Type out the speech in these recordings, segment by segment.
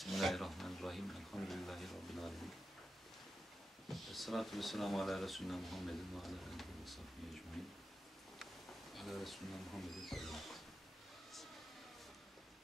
Bismillahirrahmanirrahim. Elhamdülillahi Rabbil alemin. Esselatu vesselamu ala Resulina Muhammedin ve ala alihi ve sahbihi ecmain. Ala Resulina Muhammedin sallallahu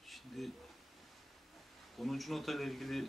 Şimdi 10. nota ile ilgili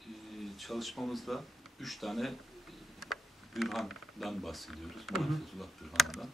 e, çalışmamızda üç tane e, bürhandan bahsediyoruz. Muhafizullah bürhanından.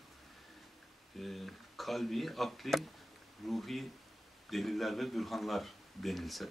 E, kalbi, akli, ruhi deliller ve bürhanlar denilse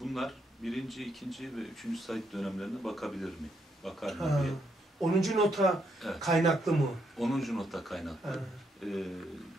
bunlar birinci, ikinci ve üçüncü Said dönemlerine bakabilir mi? Bakar mı Ha, diye. 10. nota Evet. kaynaklı mı? 10. nota kaynaklı. Ha, Ee,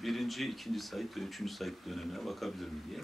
birinci, ikinci Said ve üçüncü Said dönemine bakabilir mi diye.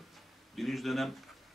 Birinci dönem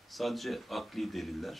sadece akli deliller.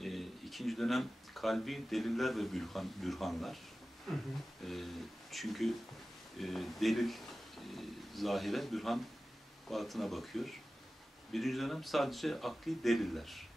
Ee, ikinci dönem kalbi deliller ve bürhan, bürhanlar. hı hı. Ee, çünkü e, delil e, zahire, bürhan batına bakıyor. Birinci dönem sadece akli deliller.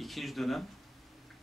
İkinci dönem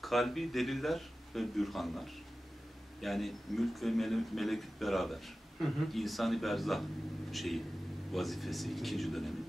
kalbi deliller ve bürhanlar. Yani mülk ve mele- melekut beraber. Hı hı. İnsani berzah şeyi, vazifesi ikinci dönemi.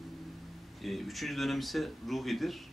Ee, üçüncü dönem ise ruhidir.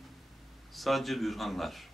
Sadece bürhanlar.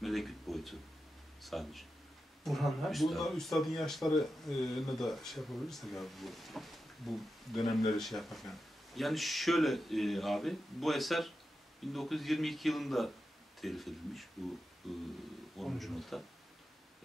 Melekut boyutu sadece. Burhanlar. Üstad. Burada üstadın yaşları e, ne da şey yapabilirsek abi bu, bu dönemleri şey yaparken. Yani şöyle e, abi, bu eser 1922 yılında telif edilmiş bu e, 10. Onuncu. nota.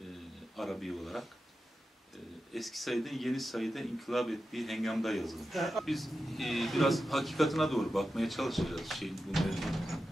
E, Arabi olarak. E, eski Said'in yeni Said'e inkılap ettiği hengamda yazılmış. Biz e, biraz hakikatine doğru bakmaya çalışacağız şeyin bu mevzunun.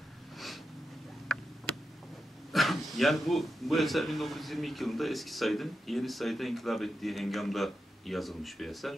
Yani bu bu eser 1922 yılında eski Said'in yeni Said'e inkılap ettiği hengamda yazılmış bir eser.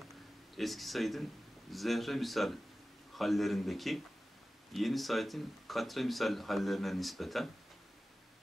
Eski Said'in zehre misal hallerindeki yeni Said'in katre misal hallerine nispeten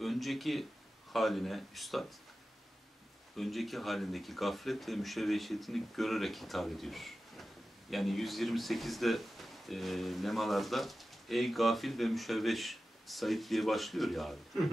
önceki haline üstad önceki halindeki gaflet ve müşevveşiyetini görerek hitap ediyor. Yani 128'de e, lemalarda ey gafil ve müşevveş Said diye başlıyor ya abi.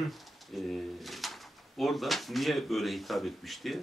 Ee, orada niye böyle hitap etmiş diye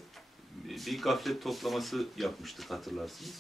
bir gaflet toplaması yapmıştık hatırlarsınız.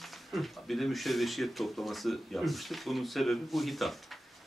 Bir de müşevveşiyet toplaması yapmıştık. Bunun sebebi bu hitap.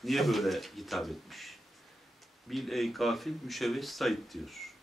Niye böyle hitap etmiş? Bil ey gafil müşevveş Said diyor.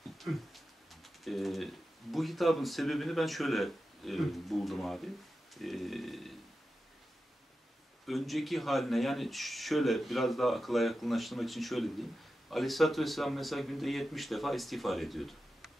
Ee, bu hitabın sebebini ben şöyle e, buldum abi. Ee, önceki haline yani şöyle biraz daha akıla yakınlaştırmak için şöyle diyeyim. Aleyhisselatü Vesselam mesela günde 70 defa istiğfar ediyordu.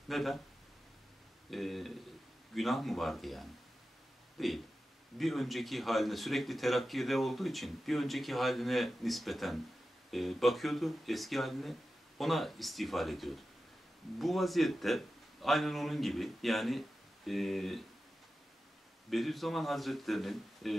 Neden? Ee, günah mı vardı yani? Değil. Bir önceki haline sürekli terakkide olduğu için bir önceki haline nispeten e, bakıyordu eski haline ona istiğfar ediyordu. Bu vaziyette aynen onun gibi yani e, Bediüzzaman Hazretleri'nin e,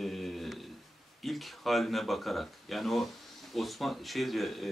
ilk haline bakarak yani o Osman şeyce e,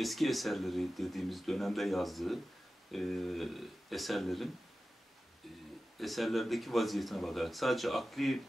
eski eserleri dediğimiz dönemde yazdığı e, eserlerin e, eserlerdeki vaziyetine bakarak sadece akli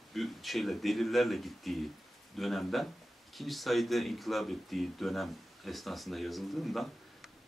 şeyle delillerle gittiği dönemden ikinci sayıda inkılap ettiği dönem esnasında yazıldığından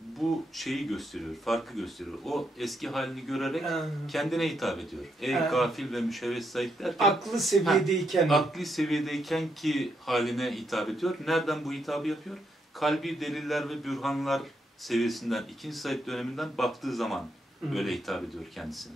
bu şeyi gösteriyor, farkı gösteriyor. O eski halini görerek Ha, kendine hitap ediyor. Ey Ha. gafil ve müşevves Said derken aklı seviyedeyken akli seviyedeyken ki haline hitap ediyor. Nereden bu hitabı yapıyor? Kalbi deliller ve bürhanlar seviyesinden, ikinci Said döneminden baktığı zaman böyle hitap ediyor kendisine.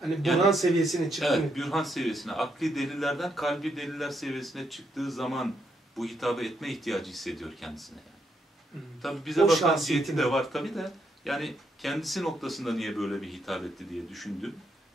Hani Yani- Burhan seviyesine çıktı mı? Evet, bürhan seviyesine, akli delillerden kalbi deliller seviyesine çıktığı zaman bu hitabı etme ihtiyacı hissediyor kendisine. Yani. Tabii bize O bakan niyeti de var tabii de yani kendisi noktasında niye böyle bir hitap etti diye düşündüm.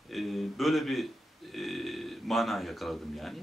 Ee, böyle bir e, mana yakaladım yani.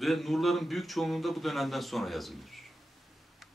Ve nurların büyük çoğunluğunda bu dönemden sonra yazılıyor.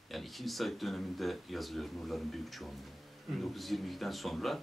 Yani ikinci Said döneminde yazılıyor nurların büyük çoğunluğu. Hı. 1922'den sonra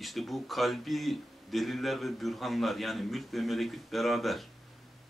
işte bu kalbi deliller ve bürhanlar yani mülk ve melekut beraber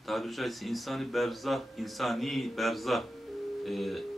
tabiri caizse insani berzah, insani berzah e,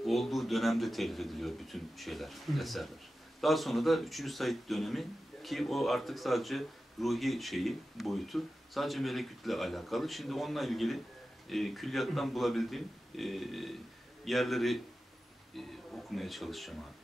olduğu dönemde telif ediliyor bütün şeyler, Hı. eserler. Daha sonra da 3. Said dönemi ki o artık sadece ruhi şeyi, boyutu sadece melekütle alakalı. Şimdi onunla ilgili e, külliyattan bulabildiğim e, yerleri e, okumaya çalışacağım abi.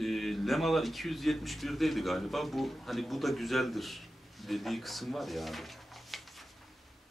E, lemalar 271'deydi galiba. Bu hani bu da güzeldir dediği kısım var ya abi.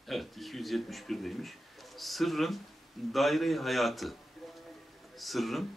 Evet 271'deymiş. Sırrın daire hayatı. Sırrın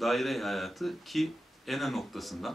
daire hayatı ki ene noktasından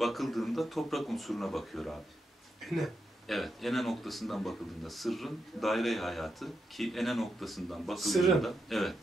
bakıldığında toprak unsuruna bakıyor abi. Ne? Evet, ene noktasından bakıldığında sırrın daire hayatı ki ene noktasından bakıldığında Sırrın. evet.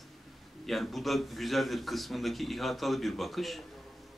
Yani bu da güzeldir kısmındaki ihatalı bir bakış.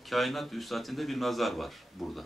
Kainat üstadında bir nazar var burada.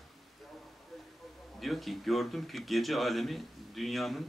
Diyor ki gördüm ki gece alemi dünyanın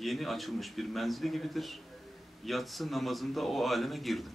yeni açılmış bir menzili gibidir. Yatsı namazında o aleme girdim.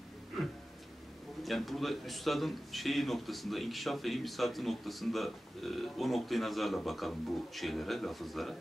Yani burada üstadın şeyi noktasında, inkişaf ve imbisatı noktasında e, o noktayı nazarla bakalım bu şeylere, lafızlara.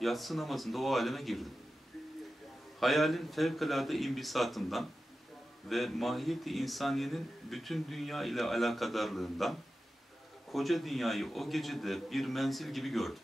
Yatsı namazında o aleme girdim. Hayalin fevkalade imbisatından ve mahiyeti insaniyenin bütün dünya ile alakadarlığından koca dünyayı o gecede bir menzil gibi gördüm.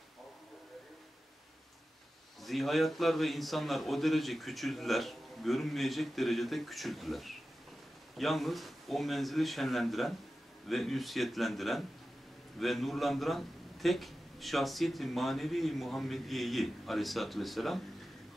Zihayatlar ve insanlar o derece küçüldüler, görünmeyecek derecede küçüldüler. Yalnız o menzili şenlendiren ve ünsiyetlendiren ve nurlandıran tek şahsiyeti manevi Muhammediye'yi aleyhissalatü vesselam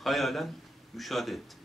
hayalen müşahede ettim.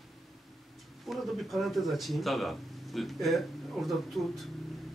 Burada bir parantez açayım. Tabii abi. buyur. E, orada tut.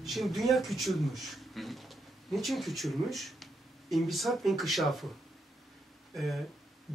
Şimdi dünya küçülmüş. Hı hı. Niçin küçülmüş? İmbisat inkişafı. E,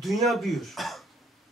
dünya büyür.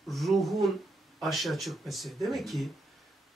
Ruhun aşağı çökmesi. Demek ki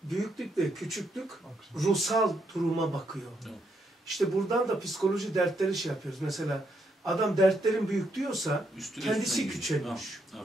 büyüklük ve küçüklük ruhsal duruma bakıyor. İşte buradan da psikoloji dertleri şey yapıyoruz. Mesela adam dertlerin büyük diyorsa Üstüne kendisi üstüne küçülmüş. Ha.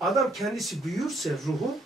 Adam kendisi büyüyürse ruhu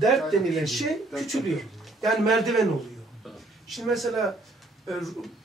dert denilen şey küçülüyor. Yani merdiven oluyor. Şimdi mesela e,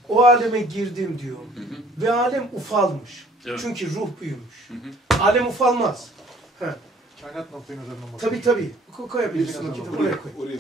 o aleme girdim diyor. Hı hı. Ve alem ufalmış. Evet. Çünkü ruh büyümüş. Hı hı. Alem ufalmaz. Ha. Kainat noktayı nazarından bakıyor. Tabii tabii. Ko- Koyabilirsin o Oraya, kitabı oraya koy. oraya.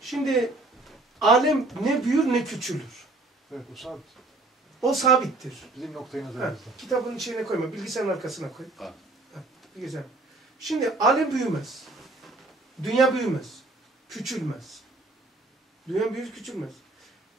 Şimdi alem ne büyür ne küçülür. Evet o sabit. O sabittir. Bizim noktayı nazarımızda. kitabın içine koyma. Bilgisayarın arkasına koy. Ha. Ha, bilgisayar. Şimdi alem büyümez. Dünya büyümez. Küçülmez. Dünya büyür küçülmez.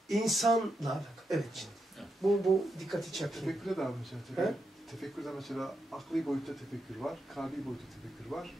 İnsanla alakalı. Evet şimdi. Evet. Bu, bu dikkati çekiyor. Tefekkürde de mesela. Tefekkür, tefekkürde mesela akli boyutta tefekkür var, kalbi boyutta tefekkür var,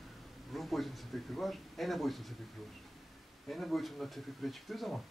ruh boyutunda tefekkür var, ene boyutunda tefekkür var. Ene boyutunda tefekküre çıktığı zaman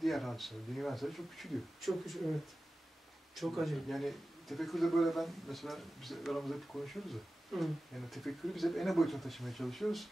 diğer hadiseler, dünya hadiseleri çok küçülüyor. Çok küçük, evet. Çok acayip. Yani tefekkürde böyle ben mesela biz aramızda hep konuşuyoruz ya. Hı. Yani tefekkürü biz hep ene boyutuna taşımaya çalışıyoruz.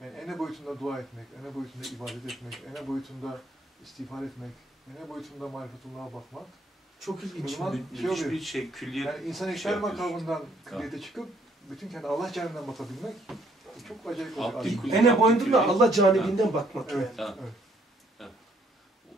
Yani ene boyutunda dua etmek, ene boyutunda ibadet etmek, ene boyutunda istiğfar etmek, ene boyutunda marifetullah'a bakmak. Çok ilginç. Mü- şey Müthiş oluyor. bir şey, külliyet. Yani insan şey makamından külliyete çıkıp bütün kendi Allah cehenneminden bakabilmek çok acayip oluyor. Ene boyunda da Allah canibinden bakmak. Evet. yani. Evet.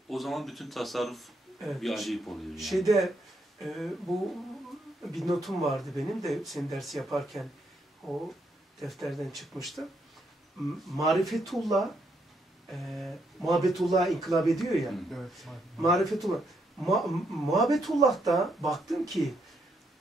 O zaman bütün tasarruf Evet. bir acayip oluyor yani. Şeyde e, bu bir notum vardı benim de senin dersi yaparken o defterden çıkmıştı. Marifetullah e, muhabbetullah'a inkılap ediyor ya. Evet. Marifetullah. Ma, muhabbetullah'ta baktım ki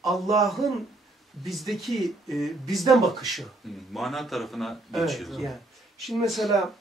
Allah'ın bizdeki e, bizden bakışı. Hı, Mana tarafına Evet, geçiyor. yani. Şimdi mesela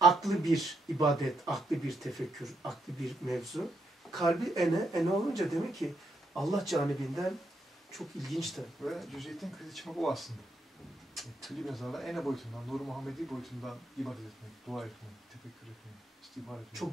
aklı bir ibadet, aklı bir tefekkür, aklı bir mevzu. Kalbi ene, ene olunca demek ki Allah canibinden çok ilginç tabii. Ve cüziyetin krizi çıkmak o aslında. Yani Külli mezarla ene boyutundan, Nur Muhammedi boyutundan ibadet etmek, dua etmek, tefekkür etmek, istiğfar etmek. Çok.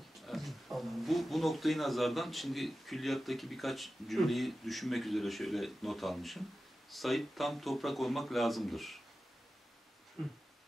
Bu, bu noktayı nazardan şimdi külliyattaki birkaç cümleyi düşünmek üzere şöyle not almışım. Sayıp tam toprak olmak lazımdır.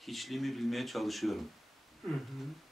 Hiçliğimi bilmeye çalışıyorum. Hı hı.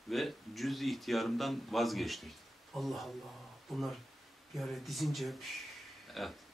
Ve cüz-i ihtiyarımdan vazgeçtim. Allah Allah. Bunlar bir araya dizince Evet.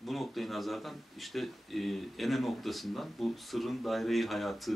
Bu noktayı nazardan işte e, ene noktasından bu sırrın daire hayatı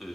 e,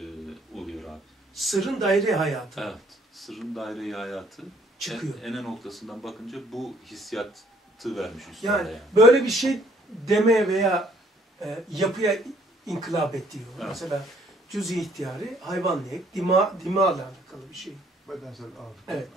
oluyor abi. sırrın daire hayatı Evet. Sırrın daire hayatı çıkıyor. en- ene noktasından bakınca bu hissiyatı vermiş üstada Yani yani. böyle bir şey demeye veya e, yapıya inkılap ediyor. Evet. Mesela cüz-i ihtiyari hayvanlık, dima, dimağla alakalı bir şey. Bedensel ağırlık. Evet.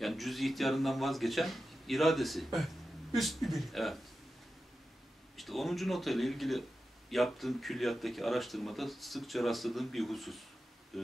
Yani cüz-i ihtiyarından vazgeçen iradesi. Üst bir bilim. Evet. İşte 10. nota ile ilgili yaptığım külliyattaki araştırmada sıkça rastladığım bir husus. Ee,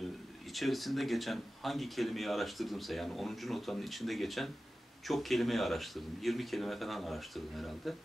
içerisinde geçen hangi kelimeyi araştırdımsa yani 10. notanın içinde geçen çok kelimeyi araştırdım. 20 kelime falan araştırdım herhalde.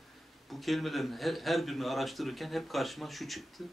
bu kelimelerin her, her birini araştırırken hep karşıma şu çıktı.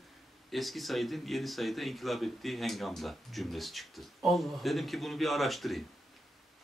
Eski Said'in yeni Said'e inkılap ettiği hengamda cümlesi çıktı. Allah. Dedim ki bunu bir araştırayım.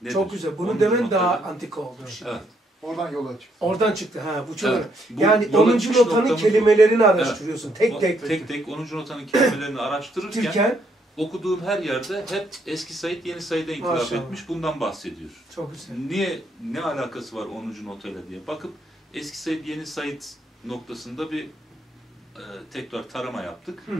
Nedir? Çok güzel. Bunu demen daha notayla- antika oldu. şimdi. Evet. Oradan yola çıktı. Oradan çıktı. Ha bu çok Evet. önemli. Bu Yani yola 10. çıkış notanın noktamız bu. kelimelerini araştırıyorsun. Tek O- tek. tek tek 10. notanın kelimelerini araştırırken Türken okuduğum her yerde hep eski Said yeni Said'e inkılap Maşallah. etmiş. Bundan bahsediyor. çok güzel. Niye ne alakası var 10. notayla diye bakıp eski Said yeni Said noktasında bir e, tekrar tarama yaptık. Hı.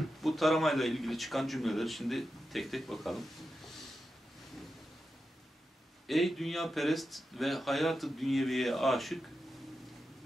Bu taramayla ilgili çıkan cümleleri şimdi tek tek bakalım. Ey dünya perest ve hayatı dünyeviye aşık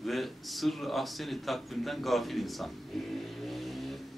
ve sırrı ahseni takvimden gafil insan.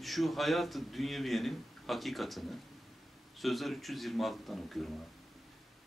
Şu hayatı dünyeviyenin hakikatını, sözler 326'dan okuyorum abi.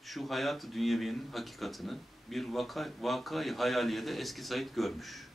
Şu hayatı dünyeviyenin hakikatını bir vaka, vakayı hayaliyede eski Said görmüş.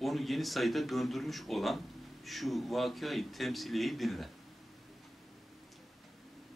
Onu yeni Said'e döndürmüş olan şu vakayı temsiliyeyi dinle.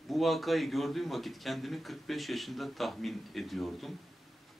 Bu vakayı gördüğüm vakit kendimi 45 yaşında tahmin ediyordum.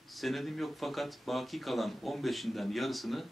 Senedim yok fakat baki kalan 15'inden yarısını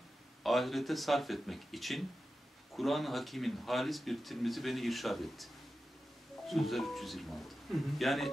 ahirete sarf etmek için Kur'an-ı Hakim'in halis bir tilmizi beni irşad etti. Sözler 326. Hı hı. Yani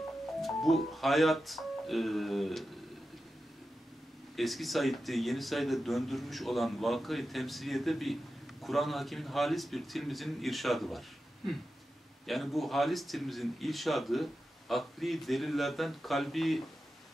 bu hayat e, eski Said'de yeni Said'e döndürmüş olan vakayı temsiliyede bir Kur'an-ı Hakim'in halis bir tilmizinin irşadı var. Hı. Yani bu halis tilmizin irşadı akli delillerden kalbi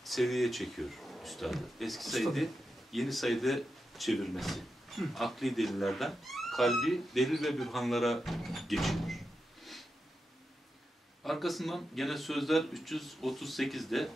seviyeye çekiyor üstadı. Eski. Said'i yeni Said'e çevirmesi. Akli delillerden kalbi delil ve bürhanlara geçiyor. Arkasından gene sözler 338'de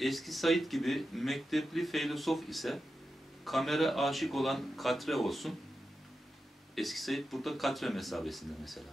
eski Said gibi mektepli filozof ise kamera aşık olan katre olsun. Eski Said burada katre mesabesinde mesela.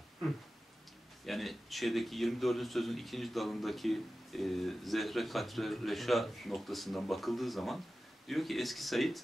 Yani şeydeki 24. sözün ikinci dalındaki e, zehre katre reşa noktasından bakıldığı zaman diyor ki eski Said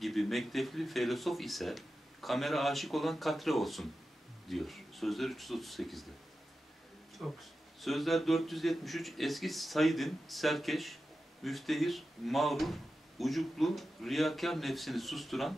gibi mektepli filozof ise kamera aşık olan katre olsun diyor. Sözler 338'de. Çok. Sözler 473 eski Said'in serkeş, müftehir, mağrur, ucuklu, riyakar nefsini susturan,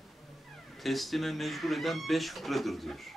teslime mecbur eden beş fıkradır diyor.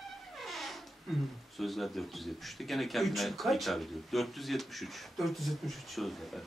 Sözler 473'te gene kendine Üç, kaç? hitap ediyor. 473 473. sözler. evet.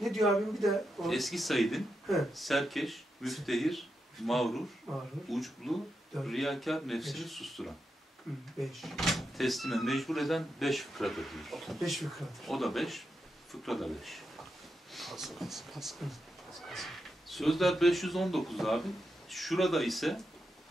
Ne diyor abim bir de o Eski Said'in He, serkeş, müftehir, mağrur, var. ucuklu, Dört, riyakar nefsini Beş. susturan, hı, beş. teslime mecbur eden beş fıkradır diyor. Beş fıkradır. O da beş, fıkra da beş. Sözler 519 abi. Şurada ise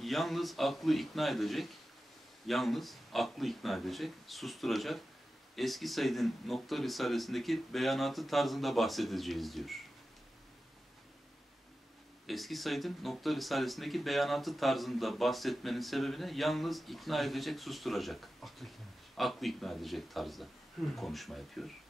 yalnız aklı ikna edecek, yalnız aklı ikna edecek, susturacak, eski Said'in nokta risalesindeki beyanatı tarzında bahsedeceğiz diyor. Eski Said'in nokta risalesindeki beyanatı tarzında bahsetmenin sebebine yalnız ikna edecek, susturacak, Aklı ikna. aklı ikna edecek tarzda konuşma yapıyor.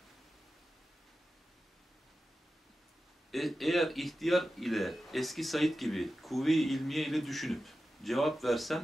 E- eğer ihtiyar ile eski Said gibi kuvve-i ilmiye ile düşünüp cevap versem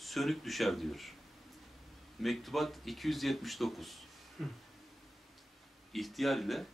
sönük düşer diyor. Mektubat 279. Hı. İhtiyar ile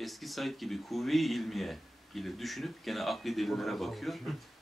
eski Said gibi kuvve-i ilmiye ile düşünüp gene akli delillere bakıyor.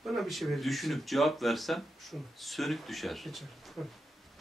Bana bir şey verir. Düşünüp cevap versem Şunu sönük düşer. geçer. Hı.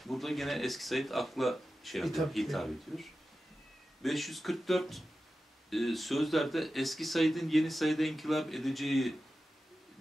Burada gene eski Said akla şey yapıyor, Hitap hitap, ediyor. 544 e, sözlerde eski Said'in yeni Said'e inkılap edeceği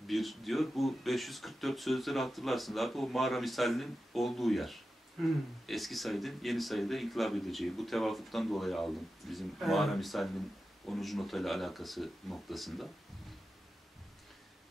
bir diyor. Bu 544 sözleri hatırlarsınız abi. O mağara misalinin olduğu yer. Hı. Eski Said'in yeni Said'e inkılap edeceği. Bu tevafuktan dolayı aldım. Bizim Evet. mağara misalinin 10. notayla alakası noktasında.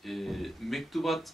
E, mektubat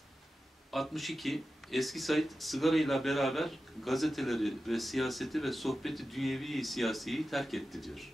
62 Eski Said sigarayla beraber gazeteleri ve siyaseti ve sohbeti dünyevi siyasiyi terk etti diyor.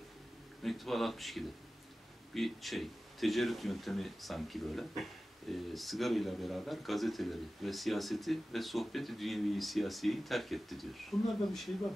Mektubat 62'de. Bir şey, tecerrüt yöntemi sanki böyle. E, sigarayla beraber gazeteleri ve siyaseti ve sohbeti dünyevi siyasiyi terk etti diyor. Bunlarda bir şey var mı?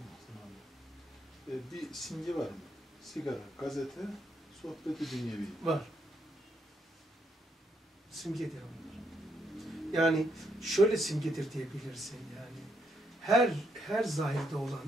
Ee, bir simge var mı? Sigara, gazete, sohbeti dünyevi. Var. Simgedir onlar. Yani şöyle simgedir diyebilirsin yani. Her her zahirde olan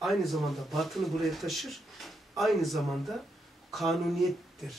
aynı zamanda batını buraya taşır. Aynı zamanda kanuniyettir.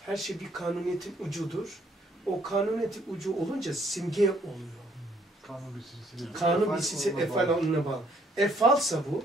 Her şey bir kanuniyetin ucudur. O kanuniyeti ucu olunca simge oluyor. Kanun bir silsile. Kanun Efal bir silsile efal bağlı. onunla bağlı. Efalsa bu,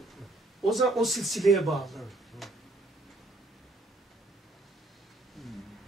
o zaman o silsileye bağlı. Evet, doğru.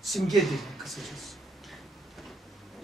Simgedir kısacası.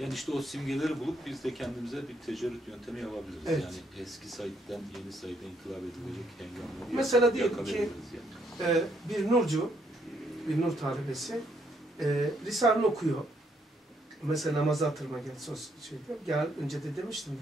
Yani işte o simgeleri bulup biz de kendimize bir tecerrüt yöntemi yapabiliriz. Evet. Yani eski Said'den yeni Said'e inkılap edilecek hengamları Mesela diyelim ki- yani. Ee, bir nurcu, bir nur talebesi e, Risale'ni okuyor. Mesela namaza hatırıma geldi sos şeyde. Gel önce de demiştim de.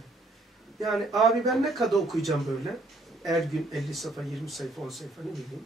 Yani abi ben ne kadar okuyacağım böyle? Her gün 50 sayfa, 20 sayfa, 10 sayfa ne bileyim.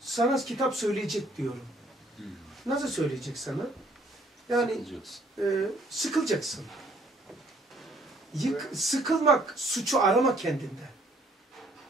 Sana kitap söyleyecek diyorum. Hmm. Nasıl söyleyecek sana? Yani Sıkılacaksın. e, sıkılacaksın. Yık, sıkılmak, suçu arama kendinde.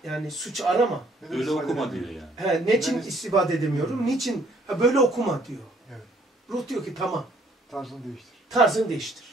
Yani suç arama. Neden Öyle istifade okuma diyor yani. He, niçin Ben- istibade edemiyorum? Niçin? Ha, böyle okuma diyor. Evet. Ruh diyor ki tamam, Tarzını değiştir. tarzını değiştir.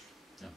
Evet.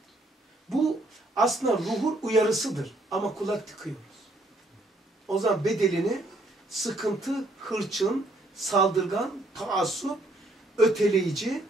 Bu aslında ruhun uyarısıdır ama kulak tıkıyoruz. O zaman bedelini sıkıntı, hırçın, saldırgan, taassup, öteleyici,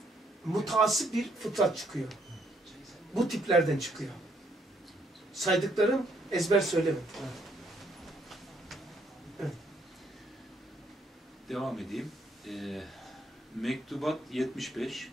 mutasip bir fıtrat çıkıyor. Bu tiplerden çıkıyor. Saydıklarım ezber söylemedim. Devam edeyim. Ee, mektubat 75.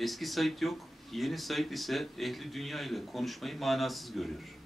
Eski Said yok. Yeni Said ise ehli dünya ile konuşmayı manasız görüyor.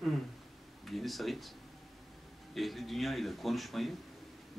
Hmm. Yeni Said ehli dünya ile konuşmayı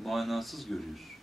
manasız görüyor.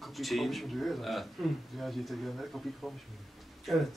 Kapıyı Şeyin- kapamış mı diyor ya zaten. Evet. Dünya cihete gelenlere kapıyı kapamış mı diyor. Evet.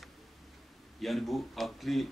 Yani bu akli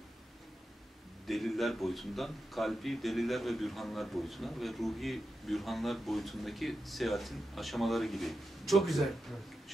deliller boyutundan kalbi deliller ve bürhanlar boyutuna ve ruhi bürhanlar boyutundaki seyahatin aşamaları gibi. Çok güzel.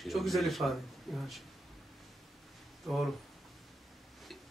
Şey Çok güzel ifade. İnanç. Doğru.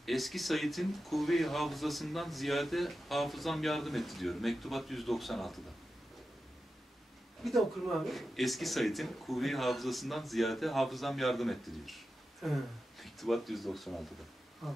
Eski Said'in kuvve-i hafızasından ziyade hafızam yardım etti diyor. Mektubat 196'da. Bir de okur mu abi? Eski Said'in kuvve-i hafızasından ziyade hafızam yardım etti diyor. He. Mektubat 196'da. Tamam.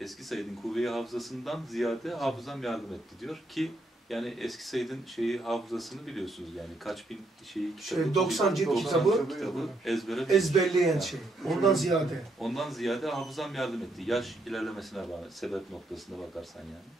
Eski Said'in kuvve-i hafızasından ziyade hafızam yardım etti diyor ki yani eski Said'in şeyi hafızasını biliyorsunuz yani kaç bin şeyi Şey, 90 cilt 90 kitabı kitabı ezbere. Ezberleyen Ya. şey. Ondan ziyade. Ondan ziyade hafızam yardım etti. Yaş ilerlemesine bağlı, sebep noktasında bakarsan yani.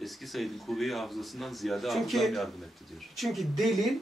Eski Said'in kuvve-i hafızasından ziyade Çünkü- hafızam yardım etti diyor. Çünkü delil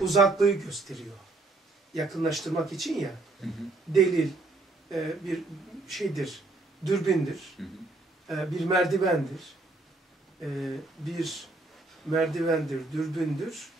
uzaklığı gösteriyor. Yakınlaştırmak için ya. Hı hı. Delil e, bir şeydir, dürbündür, Hı hı. e, bir merdivendir. E, bir merdivendir, dürbündür.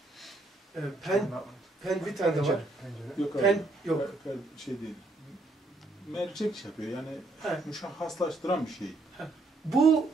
E, pen, pen bir tane var. Yok abi. Pen yok. Per- per- şey değil. Mercek şey yapıyor yani He. müşahhaslaştıran bir şey. Bu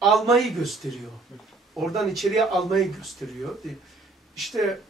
almayı gösteriyor. Oradan içeriye almayı gösteriyor. İşte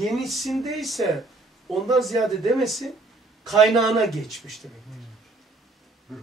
yenisinde ise ondan ziyade demesin kaynağına geçmiş demek. Hmm.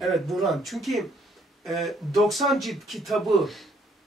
Evet Burhan. Çünkü e, 90 cilt kitabı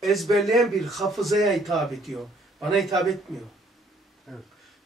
ezberleyen bir hafızaya hitap ediyor. Bana hitap etmiyor. Evet.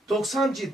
90 cilt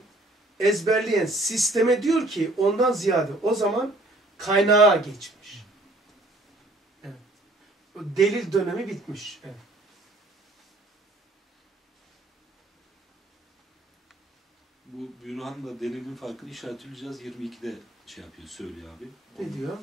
ezberleyen sisteme diyor ki ondan ziyade o zaman kaynağa geçmiş. Evet. O delil dönemi bitmiş. Evet. Bu Bürhan'la delilin farkını işaretleyeceğiz 22'de şey yapıyor, söylüyor abi. Ne diyor?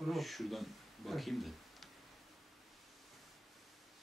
Onu mu? şuradan bakayım da.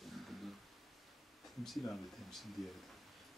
Ben burada- Temsil abi temsil diye.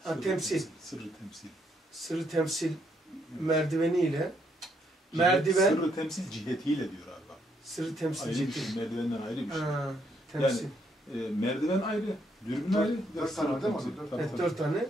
Ha, Sırrı temsil. Sırrı temsil. Sırrı temsil merdiveniyle Cihet- merdiven Sırrı temsil cihetiyle diyor abi. bak. sırrı temsil Ayrı şey. Merdivenden ayrı bir şey. Ha, temsil. E, merdiven ayrı. Dürbün ayrı. dört tane değil mi? Dört- Evet, dört tane.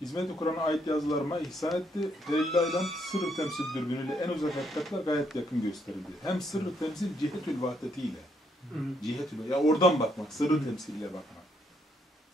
Hizmet-i Kur'an'a ait yazılarıma ihsan etti. Delillayla sırrı temsil dürbünüyle en uzak hakikatle gayet yakın gösterildi. Hem sırrı temsil cihetül vahdetiyle. Cihetül ya oradan bakmak, sırrı temsiliyle bakmak.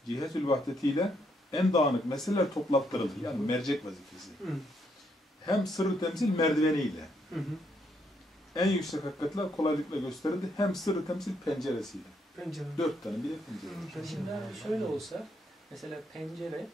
Cihetül vahdetiyle en dağınık meseleler toplattırıldı. Yani mercek vazifesi. Hı. Hem sırrı temsil merdiveniyle. Hı hı. En yüksek hakikatler kolaylıkla gösterildi. Hem sırrı temsil penceresiyle. Pencere. Dört tane bir de pencere. Hı. Şimdi abi şöyle olsa, mesela pencere,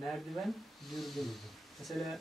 merdiven, dürbün. Mesela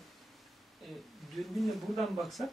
e, dürbünle buradan baksak,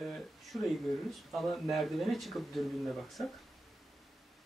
e, şurayı görürüz. Ama merdivene çıkıp dürbünle baksak,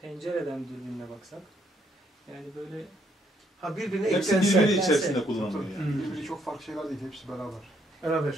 pencereden dürbünle baksak, yani böyle Ha birbirine Hepsi eklensel. birbiri içerisinde kullanılıyor yani. Birbiri çok farklı şeyler değil, hepsi beraber. Beraber.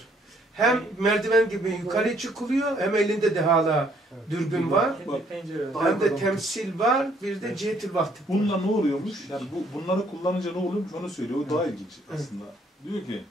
Hem merdiven gibi yukarı çıkılıyor hem elinde de hala Evet. dürbün var. Hem de pencere Daha Hem de temsil var bir de Evet. cihetil vakti. Bununla ne oluyormuş? Yani bu, bunları kullanınca ne oluyormuş onu söylüyor. O daha ilginç Evet. aslında. Diyor ki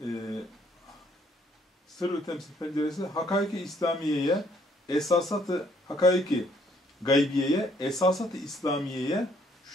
e, Sır ve Temsil Penceresi Hakaiki İslamiye'ye esasatı Hakaiki Gaybiye'ye esasatı İslamiye'ye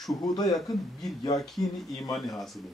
şuhuda yakın bir yakini imani hasıl oldu.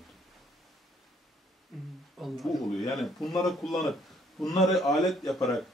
Hmm, Allah. Bu oluyor. Yani bunları kullanıp bunları alet yaparak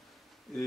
e,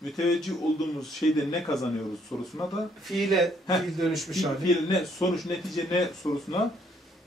müteveccih olduğumuz şeyde ne kazanıyoruz sorusuna da Fiile, Heh. fiil dönüşmüş bir, hali. bir ne sonuç netice ne sorusuna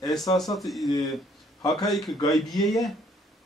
esasat e, hakaiki gaybiyeye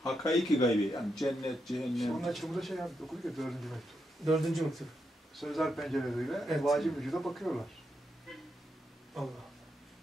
hakaiki gaybiye yani cennet cehennem onun açılımında şey yaptı, okuduk ya dördüncü mektup. Dördüncü mektup. Sözler pencereleriyle Evet. vacip vücuda bakıyorlar. Allah.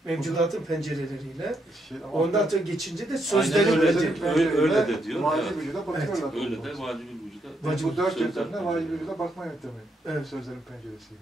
Mevcudatın pencereleriyle. Şey, ama Ondan sonra geçince de Aynen sözlerin öyle, de- öyle, öyle de diyor. Evet. vücuda bakıyorlar. Öyle de vacib vücuda. Vacib- Bu dört yöntemle vacip vücuda bakma yöntemi. Evet. Sözlerin penceresi.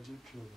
Acayip bir şey oldu.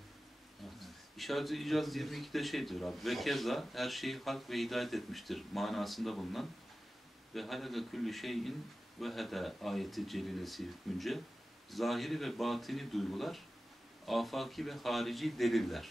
İşaret-i İcaz 22'de şey diyor abi. Ve keza her şeyi halk ve hidayet etmiştir manasında bulunan ve halaka küllü şeyin ve hede ayeti celilesi hükmünce zahiri ve batini duygular, afaki ve harici deliller.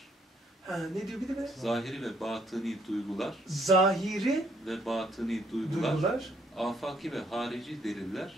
Ha, ne diyor bir de be? Zahiri ve batini duygular Zahiri ve batini duygular, duygular. afaki ve harici deliller,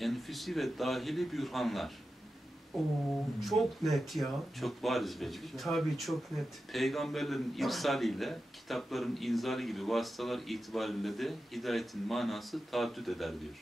enfüsi ve dahili bürhanlar. Oo, çok net ya. Çok bariz belli. Tabii çok net. Peygamberlerin irsaliyle, kitapların inzali gibi vasıtalar itibariyle de hidayetin manası taaddüt eder diyor.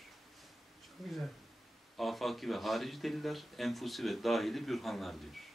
Çok güzel. Afaki ve harici deliller, enfusi ve dahili bürhanlar diyor.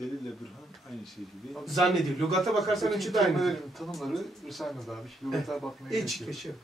Delille bürhan aynı şey gibi. Zannediyor. Lügata bakarsan Bütün üçü de aynı. kelimelerin tanımları Risale'de abi. Hiç lügata bakmaya gerek Hiç şey yok.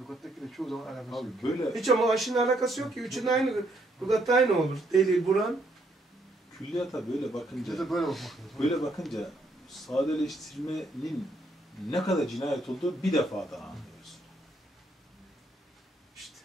Lügattaki de çoğu zaman alakası Abi yok. böyle Hiç ama aşının alakası yok ki. Üçünün aynı. Lügatta aynı olur. Delil, Buran. külliyata böyle bakınca Bize de böyle bakmak lazım. böyle bakınca sadeleştirmenin ne kadar cinayet olduğunu bir defa daha anlıyoruz. İşte.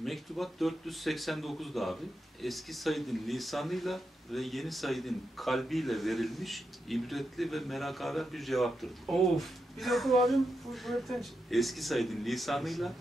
Mektubat 489'da abi, eski Said'in lisanıyla ve yeni Said'in kalbiyle verilmiş ibretli ve merakaver bir cevaptır. Of. Bir oku abim. Bu, bu hepten- Eski Said'in lisanıyla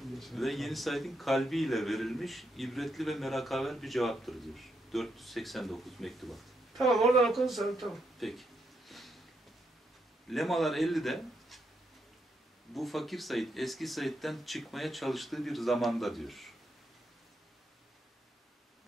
ve yeni Said'in kalbiyle verilmiş ibretli ve merakaver bir cevaptır diyor. 489 mektubat. Tamam oradan okursan tamam. Peki. Lemalar 50'de bu fakir Said eski Said'den çıkmaya çalıştığı bir zamanda diyor.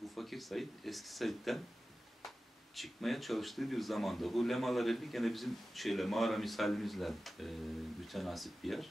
Bu fakir Said eski Said'den çıkmaya çalıştığı bir zamanda. Bu Lemalar 50 gene bizim şeyle mağara misalimizle e, mütenasip bir yer.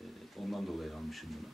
E, ondan dolayı almışım bunu.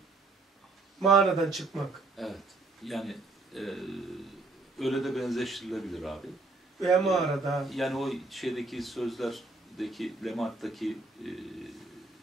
Mağaradan çıkmak. Evet. Yani e, öyle de benzeştirilebilir abi. Veya mağarada. Yani o şeydeki sözlerdeki Lemat'taki e,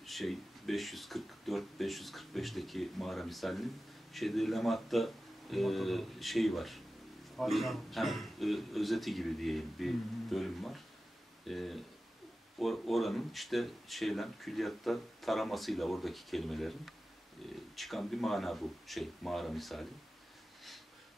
şey 544 545'teki mağara misalinin şeyde Lemat'ta e, şey var. Harika. Hem ö- özeti gibi diyeyim bir bölüm var. E, or- oranın işte şeyle külliyatta taramasıyla oradaki kelimelerin e, çıkan bir mana bu şey mağara misali.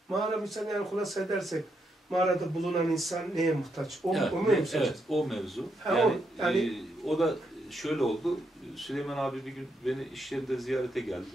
Mağara misal yani kulasa edersek mağarada bulunan insan neye muhtaç? O, evet, o me- mevzu. evet, o mevzu. Ha, yani, o, yani- e, o da şöyle oldu. Süleyman abi bir gün beni iş yerinde ziyarete geldi.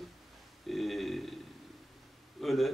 E, öyle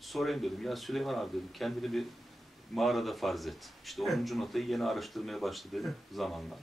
sorayım dedim. Ya Süleyman abi dedim kendini bir mağarada farz et. İşte 10. notayı yeni araştırmaya başladı zamanlar.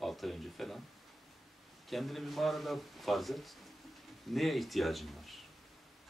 6 ay önce falan. Kendini bir mağarada farz et. Neye ihtiyacın var?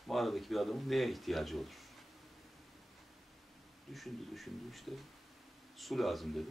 Mağaradaki bir adamın neye ihtiyacı olur? Düşündü düşündü işte su lazım dedi.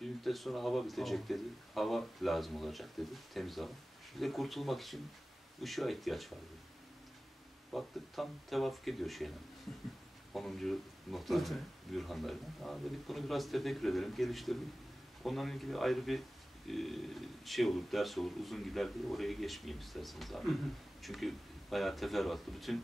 Bir müddet sonra hava bitecek dedi. Hava lazım olacak dedi. Temiz hava. Bir de kurtulmak için ışığa ihtiyaç var dedi. Baktık tam tevafuk ediyor şeyle. 10. noktanın Evet. bürhanlarına. Aa dedik bunu biraz tefekkür edelim, geliştirdik. Onunla ilgili ayrı bir e, şey olur, ders olur, uzun gider diye oraya geçmeyeyim isterseniz abi. Hı hı. Çünkü bayağı teferruatlı. Bütün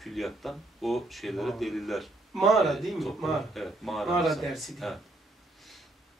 külliyattan o şeylere Mağara. deliller. Mağara e, değil mi? toplanır. Mağara. Evet, mağara, Mağara misali. dersi diye. Evet.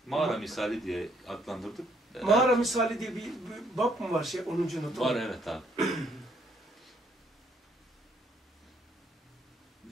Mağara misali diye adlandırdık. Mağara misali diye bir, bir bab mı var şey 10. nota? Var evet abi.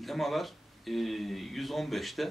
lemalar e, 115'te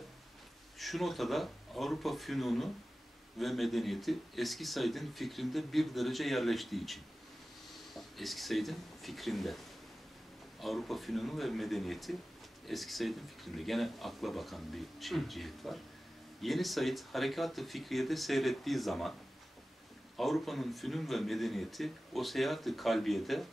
şu notada Avrupa fünunu ve medeniyeti eski Said'in fikrinde bir derece yerleştiği için. Eski Said'in fikrinde. Avrupa fünunu ve medeniyeti eski Said'in fikrinde. Gene akla bakan bir şey, cihet var. Yeni Said harekat-ı fikriyede seyrettiği zaman Avrupa'nın fünun ve medeniyeti o seyahat-ı kalbiyede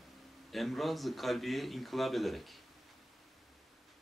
emraz-ı kalbiye inkılap ederek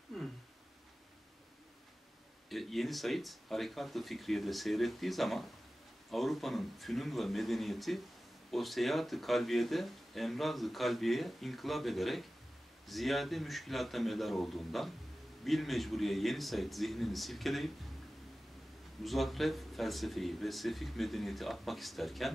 Hı. E, Yeni Said harekat-ı fikriyede seyrettiği zaman Avrupa'nın fünun ve medeniyeti o seyahat-ı kalbiyede emraz-ı kalbiyeye inkılap ederek ziyade müşkilata medar olduğundan bil mecburiye Yeni Said zihnini silkeleyip muzahref felsefeyi ve sefik medeniyeti atmak isterken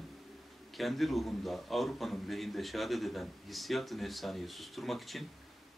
kendi ruhunda Avrupa'nın lehinde şehadet eden hissiyat-ı nefsaniyi susturmak için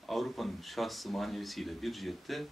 Avrupa'nın şahsı manevisiyle bir cihette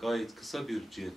gayet kısa bir cihet,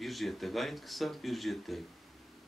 bir cihette gayet kısa, bir cihette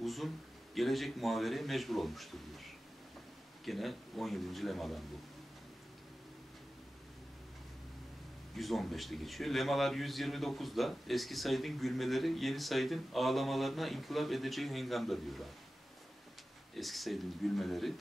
uzun, gelecek muhavereye mecbur olmuştur diyor. Gene 17. lemadan bu. 115'te geçiyor. Lemalar 129'da eski Said'in gülmeleri yeni Said'in ağlamalarına inkılap edeceği hengamda diyor abi. Eski Said'in gülmeleri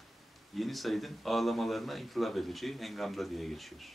yeni Said'in ağlamalarına inkılap edeceği hengamda diye geçiyor.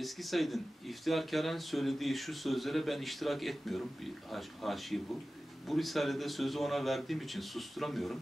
Eski Said'in iftiharkarane söylediği şu sözlere ben iştirak etmiyorum. Bir haş- haşi bu. Bu risalede sözü ona verdiğim için susturamıyorum.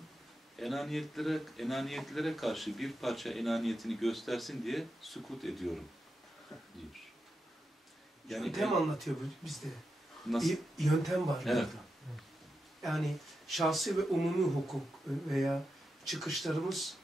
Enaniyetlere, enaniyetlere karşı bir parça enaniyetini göstersin diye sukut ediyorum. Diyor. Yani Yöntem anlatıyor bu bizde. nasıl? Bir yöntem var Evet. burada. Yani şahsi ve umumi hukuk veya çıkışlarımız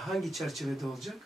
hangi çerçevede olacak,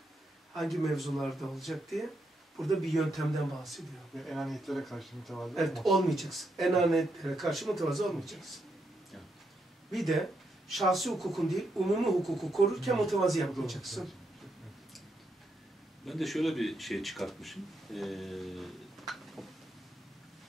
hangi mevzularda olacak diye burada bir yöntemden bahsediyor. Ve enaniyetlere karşı mütevazı Evet, olmaz. olmayacaksın. Enaniyetlere karşı mütevazı olmayacaksın. Evet. Bir de şahsi hukukun değil, umumi hukuku korurken Hı. mütevazı yapmayacaksın. Ben de şöyle bir şey çıkartmışım.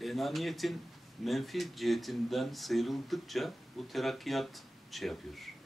Ee, enaniyetin menfi cihetinden sıyrıldıkça bu terakkiyat şey yapıyor,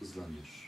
hızlanıyor.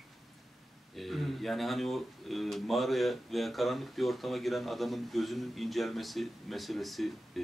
Hmm. Yani hani o e, mağaraya veya karanlık bir ortama giren adamın gözünün incelmesi meselesi e,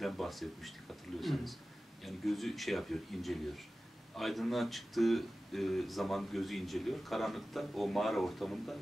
den bahsetmiştik hatırlıyorsanız. Yani gözü şey yapıyor, inceliyor. Aydınlığa çıktığı e, zaman gözü inceliyor. Karanlıkta o mağara ortamında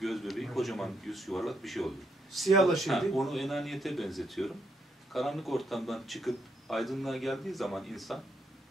göz bebeği Evet. kocaman yüz yuvarlak bir şey oluyor. Siyahlaşıyor değil mi? onu enaniyete benzetiyorum. Karanlık ortamdan çıkıp aydınlığa geldiği zaman insan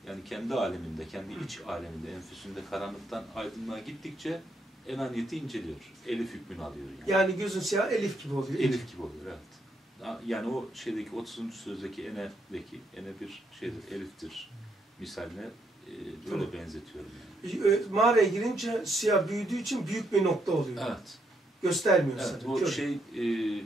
yani kendi aleminde, kendi iç aleminde, enfüsünde karanlıktan aydınlığa gittikçe enaniyeti inceliyor. Elif hükmünü alıyor yani. Yani gözün siyah elif gibi oluyor. Elif gibi oluyor evet. Yani o şeydeki 30. sözdeki enedeki ene bir şeydir, eliftir misaline e, böyle benzetiyorum yani. E, Mağaraya girince siyah büyüdüğü için büyük bir nokta oluyor. Evet. Göstermiyor Evet, sana. o kör. şey e,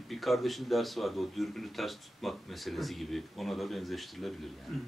bir kardeşin dersi vardı o dürbünü ters tutmak meselesi gibi ona da benzeştirilebilir yani. Hı.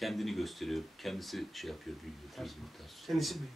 Kendini gösteriyor, kendisi şey yapıyor, büyüyor. Ters dürbünü ters. Kendisi büyük.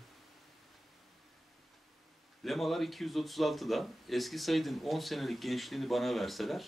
Lemalar 236'da eski Said'in 10 senelik gençliğini bana verseler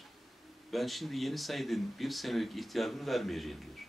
ben şimdi yeni Said'in bir senelik ihtiyarını vermeyeceğim diyor.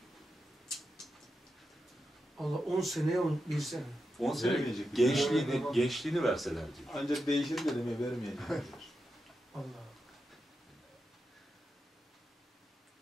Allah 10 sene, 11 sene. 10 senelik Vermeyecek. gençliğini, gençliğini verseler diyor. Ancak değişir de demeye vermeyelim. Allah.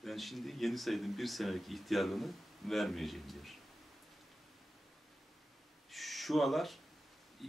Ben şimdi yeni Said'in bir senelik ihtiyarlığını vermeyeceğim diyor. Şualar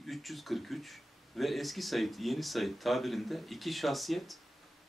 343 ve eski Said, yeni Said tabirinde iki şahsiyet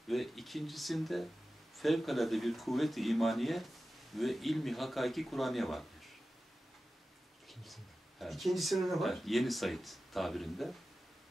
ve ikincisinde fevkalade bir kuvvet-i imaniye ve ilmi hakaiki Kur'aniye var diyor. İkincisinde. Evet. İkincisinde ne var? Evet, yeni Said tabirinde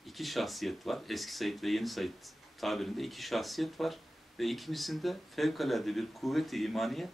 iki şahsiyet var. Eski Said ve yeni Said tabirinde iki şahsiyet var. Ve ikincisinde fevkalade bir kuvvet-i imaniye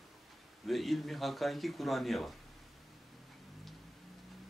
ve ilmi hakaiki Kur'aniye var.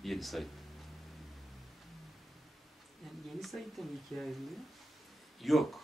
Yeni Said. Yani yeni Said'den ikiye ayrılıyor. Yok.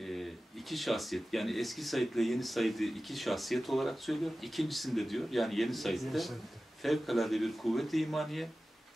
Ee, iki şahsiyet. Yani eski Said ile yeni Said'i iki şahsiyet olarak söylüyor. İkincisinde diyor yani yeni Said'de Said'de. fevkalade bir kuvvet-i imaniye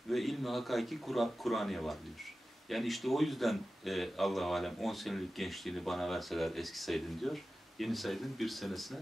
ve ilmi hakaiki Kur'an Kur'aniye var diyor. Yani işte o yüzden e, Allah alem 10 senelik gençliğini bana verseler eski Said'in diyor. Yeni Said'in bir senesine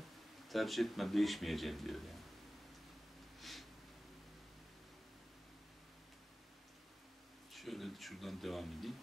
tercih etmem, değişmeyeceğim diyor yani. Şöyle şuradan devam edeyim.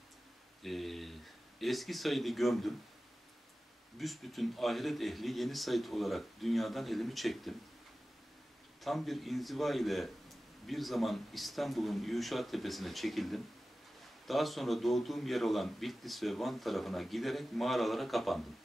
Ee, eski Said'i gömdüm. Büsbütün ahiret ehli yeni Said olarak dünyadan elimi çektim. Tam bir inziva ile bir zaman İstanbul'un Yuşa tepesine çekildim. Daha sonra doğduğum yer olan Bitlis ve Van tarafına giderek mağaralara kapandım.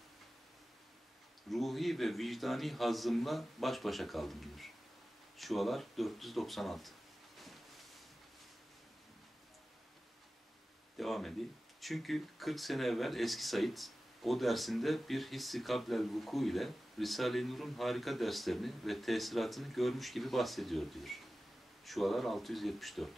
Ruhi ve vicdani hazzımla baş başa kaldım diyor. Şualar 496. Devam edeyim. Çünkü 40 sene evvel eski Said o dersinde bir hissi kablel vuku ile Risale-i Nur'un harika derslerini ve tesiratını görmüş gibi bahsediyor diyor. Şualar 674.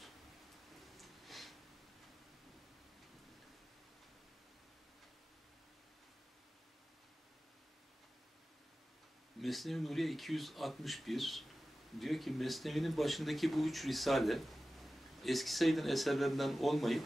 Mesnevi Nuriye 261 diyor ki Mesnevi'nin başındaki bu üç risale eski Said'in eserlerinden olmayıp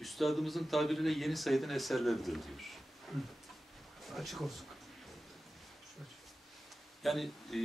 üstadımızın tabiriyle yeni Said'in eserleridir diyor. Açık olsun. Yani e,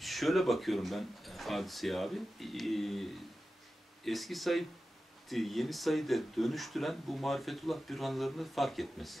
şöyle bakıyorum ben hadiseye abi. E, eski Said'i yeni Said'e dönüştüren bu marifetullah bürhanlarını fark etmesi.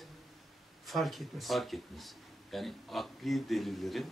Fark etmez. Fark etmesi. Yani akli delillerin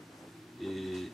e,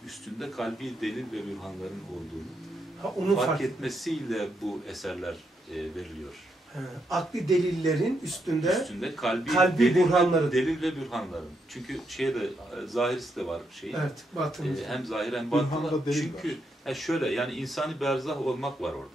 üstünde kalbi delil ve bürhanların olduğunu Ha, onu fark, fark, etmesiyle bu eserler e, veriliyor. He, akli delillerin üstünde Üstünde kalbi, kalbi delil, ve- burhanları. delil ve bürhanların. Çünkü şeyde e, zahirisi de var şeyin. evet batın. Ee, hem zahir hem delil Çünkü ha şöyle yani insani berzah olmak var orada.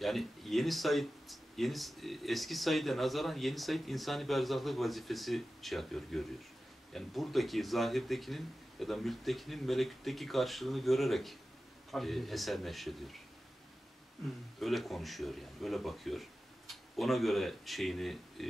Yani yeni Said yeni eski Said'e nazaran yeni Said insani berzahlık vazifesi şey yapıyor, görüyor. Yani buradaki zahirdekinin ya da mülktekinin melekütteki karşılığını görerek e, eser neşrediyor. Hmm. Öyle konuşuyor yani, öyle bakıyor. Ona göre şeyini, e,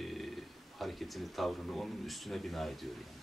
hareketini, tavrını onun üstüne bina ediyor yani.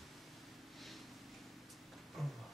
Allah.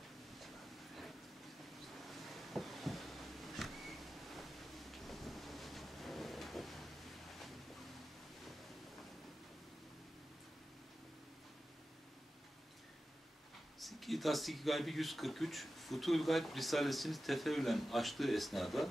Sikki Tasdiki Gaybi 143 Futuhul Gayb Risalesini tefeülen açtığı esnada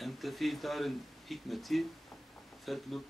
Entefi Darın Hikmeti Fetlub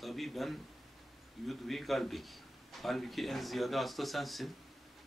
Tabiben Yudvi Galbik Halbuki en ziyade hasta sensin.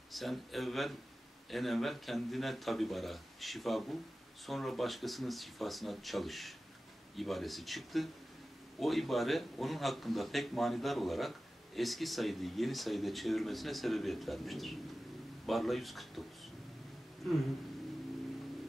Sen evvel en evvel kendine tabip ara, şifa bul, sonra başkasının şifasına çalış ibaresi çıktı. O ibare onun hakkında pek manidar olarak eski sayıyı yeni sayıda çevirmesine sebebiyet vermiştir. Barla 149. Hı hı.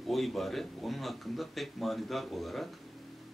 O ibare onun hakkında pek manidar olarak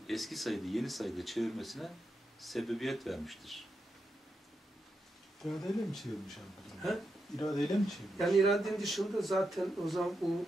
eski sayıda yeni sayıda çevirmesine sebebiyet vermiştir. İradeyle mi çevirmiş abi? He? İradeyle mi çevirmiş? Yani iradenin dışında zaten o zaman bu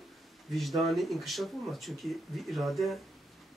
vicdani inkişaf olmaz. Çünkü bir irade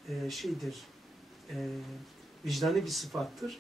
e, şeydir, e, vicdani bir sıfattır.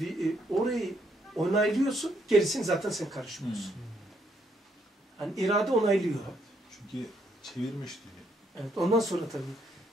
Vi- e, orayı onaylıyorsun, gerisini zaten sen karışmıyorsun. Yani irade onaylıyor. Çünkü çevirmiş diyor. Evet, ondan sonra tabii.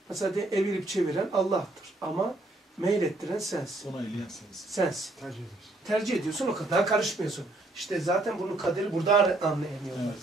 Mesela de evirip çeviren Allah'tır. Ama meylettiren sensin. Onaylayan sensin. Sensin. Tercih ediyorsun. Tercih ediyorsun o kadar karışmıyorsun. İşte zaten bunu kaderi burada anlayamıyorlar. Evet.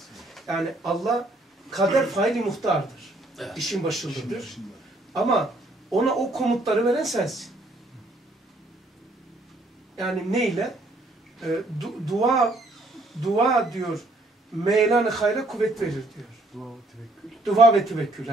Yani Allah kader faili muhtardır. Evet. İşin başındadır. Ama ona o komutları veren sensin. Yani neyle? Ee, du- dua dua diyor meylan hayra kuvvet verir diyor. Dua ve tevekkül. Dua ve tevekkül.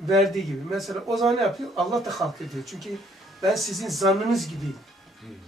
verdiği gibi. Mesela o zaman ne yapıyor? Allah da halk ediyor. Çünkü ben sizin zannınız gibiyim.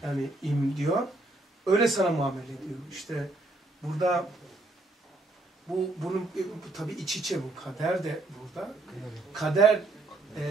Yani im diyor. Öyle sana muamele ediyor. İşte burada bu bunun bu, tabii iç içe bu kader de burada. Kader e,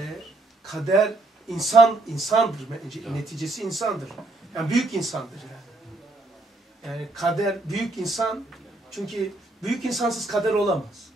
kader insan insandır. Netice- Neticesi insandır. Yani büyük insandır yani. Yani kader büyük insan çünkü büyük insansız kader olamaz.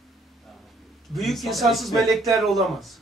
Büyük İnsan insansız melekler olamaz.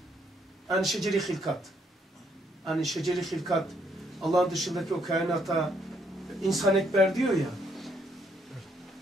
Yani şeceri hilkat. Hani şeceri hilkat Allah'ın dışındaki o kainata insan ekber diyor ya.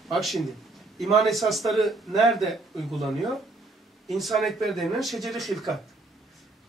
Bak şimdi iman esasları nerede uygulanıyor? İnsan ekber denilen şeceri hilkat.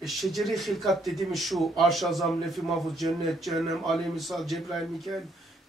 E, şeceri hilkat dediğimiz şu arş azam, lefi mahfuz, cennet, cehennem, aleyh misal, Cebrail, Mikail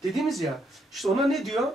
dediğimiz ya. İşte ona ne diyor?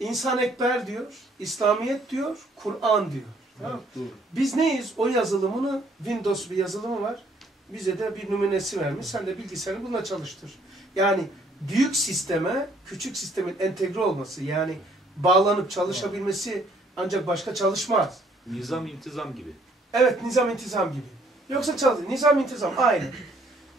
İnsan ekber diyor, İslamiyet diyor, Kur'an diyor. Tamam? Evet, doğru. Biz neyiz? O yazılımını, Windows bir yazılımı var. Bize de bir numunesi vermiş. Sen de bilgisayarını bununla çalıştır. Yani büyük sisteme küçük sistemin entegre olması yani bağlanıp çalışabilmesi ancak başka çalışmaz. Nizam intizam gibi. Evet nizam intizam gibi. Yoksa çalış. Nizam intizam aynı.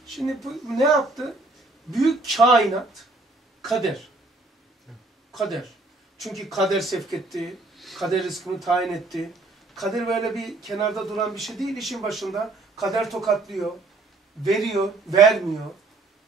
Şimdi bu ne yaptı? Büyük kainat kader. Kader. Çünkü kader sevk etti. Kader rızkını tayin etti. Kader böyle bir kenarda duran bir şey değil işin başında. Kader tokatlıyor. Veriyor, vermiyor.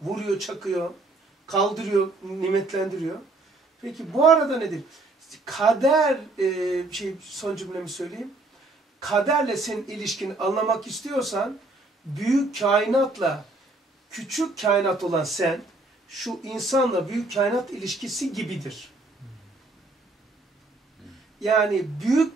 Vuruyor, çakıyor. Kaldırıyor, nimetlendiriyor. Peki bu arada nedir? Kader, e, şey son cümlemi söyleyeyim kaderle senin ilişkini anlamak istiyorsan büyük kainatla küçük kainat olan sen şu insanla büyük kainat ilişkisi gibidir. Yani büyük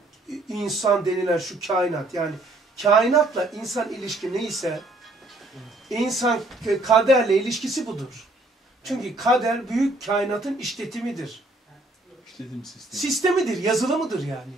insan denilen şu kainat yani kainatla insan ilişki neyse insan kaderle ilişkisi budur. Çünkü kader büyük kainatın işletimidir. İşletim sistemi. Sistemidir, yazılımıdır yani.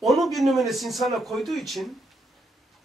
Onun bir numarasını sana koyduğu için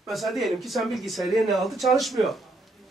mesela diyelim ki sen bilgisayarı ne aldı çalışmıyor.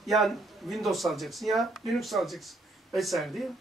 Yani Windows alacaksın ya Linux alacaksın vesaire mi?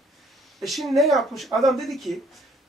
E şimdi ne yapmış? Adam dedi ki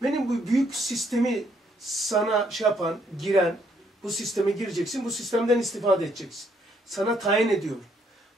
benim bu büyük sistemi sana şey yapan, giren, bu sisteme gireceksin, bu sistemden istifade edeceksin. Sana tayin ediyor.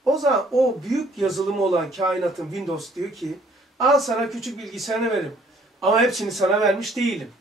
O zaman o büyük yazılımı olan kainatın Windows diyor ki al sana küçük bilgisayarını veririm. Ama hepsini sana vermiş değilim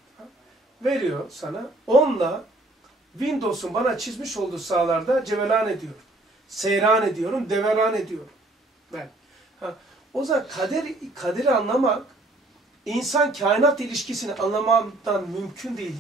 veriyor sana. Onunla Windows'un bana çizmiş olduğu sahalarda cevelan ediyor. Seyran ediyorum, deveran ediyorum. Ben. Ha, o zaman kader, kaderi anlamak, insan kainat ilişkisini anlamadan mümkün değil.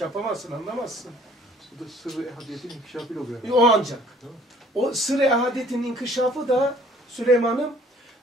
Yapamazsın, anlamazsın. Bu da sırrı ehadiyetin inkişafıyla oluyor. O ancak. O sır-ı ehadetin inkişafı da Süleyman'ın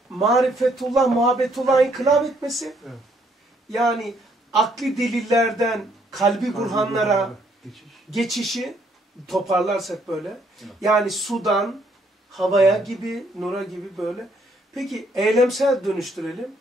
marifetullah, muhabbetullah'ı inkılap etmesi. Evet. Yani akli delillerden kalbi burhanlara Geçiş. geçişi toparlarsak böyle. Yani sudan havaya gibi, nura gibi böyle. Peki eylemsel dönüştürelim.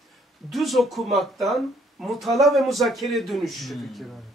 Düz okumaktan mutala ve muzakere dönüş. Tefekkür yani.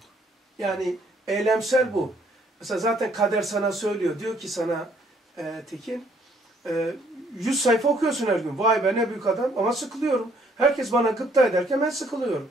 Yani eylemsel bu. Mesela zaten kader sana söylüyor. Diyor ki sana e, Tekin, e, 100 sayfa okuyorsun her gün. Vay be ne büyük adam ama sıkılıyorum. Herkes bana gıpta ederken ben sıkılıyorum.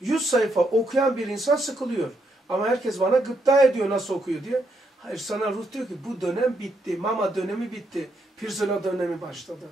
100 sayfa okuyan bir insan sıkılıyor. Ama herkes bana gıpta ediyor nasıl okuyor diye. Hayır sana ruh diyor ki bu dönem bitti. Mama dönemi bitti. Pirzola dönemi başladı.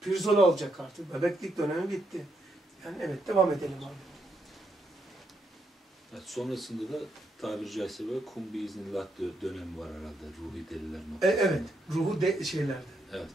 Pirzola olacak artık. Bebeklik dönemi bitti. Yani evet devam edelim abi. Evet, sonrasında da tabiri caizse böyle kum iznillah dö- dönemi var herhalde ruhi deliler E, noktasında. evet. Ruhu de şeylerde. Evet.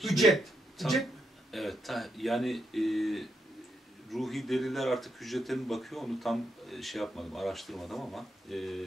Şimdi- Hüccet. Tam- Hüccet Evet, ta- yani e, ruhi deliler artık hüccete mi bakıyor onu tam e, şey yapmadım, araştırmadım ama e,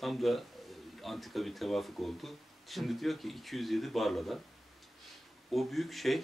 tam da e, antika bir tevafuk oldu. Şimdi diyor ki 207 Barla'da o büyük şey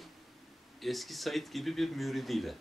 eski Said gibi bir müridiyle,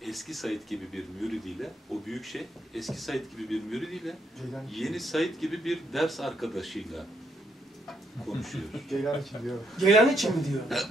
eski Said gibi bir müridiyle, o büyük şey eski Said gibi bir müridiyle, yeni Said gibi bir ders arkadaşıyla konuşuyor. Geylan için diyor. Geylan için mi diyor?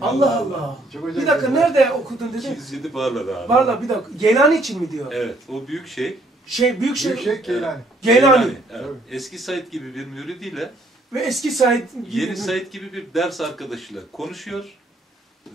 Allah Allah. Bir dakika nerede okudun dedin? 207 Barla'da abi. Varla bir dakika. Geylan için mi diyor? Evet, o büyük şey Şey büyük şey, Büyük şey Geylani. Geylani. Evet. Eski Said gibi bir müridiyle ve eski Said yeni Said gibi bir ders arkadaşıyla konuşuyor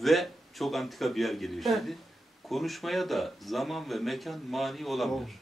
ve çok antika bir yer geliyor Evet. şimdi. Konuşmaya da zaman ve mekan mani olamıyor.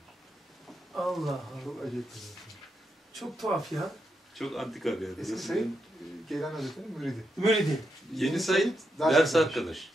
Allah Allah. Çok acayip. Çok tuhaf ya. Çok antika bir yer. Eski Said, Geylan Hazretleri'nin müridi. Müridi. Yeni Said ders arkadaş.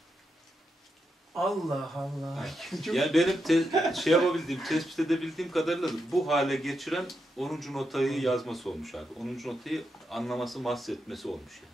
Allah Allah. Yani benim te- şey yapabildiğim, tespit edebildiğim kadarıyla da bu hale geçiren 10. notayı yazması olmuş abi. 10. notayı anlaması, mahsetmesi olmuş yani.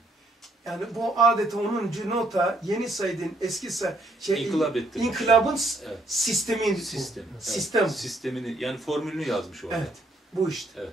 Yani bu adeta 10. nota yeni Said'in eski Said şey İnkılap ettirmiş. inkılabın s- Evet. sistemin bu. Sistemi. Evet. Sistem. Sistemini, yani formülünü yazmış orada. Evet. Bu işte. Evet.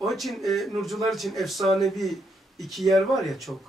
Onun için e, Nurcular için efsanevi iki yer var ya çok.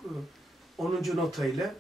E, 10. nota ile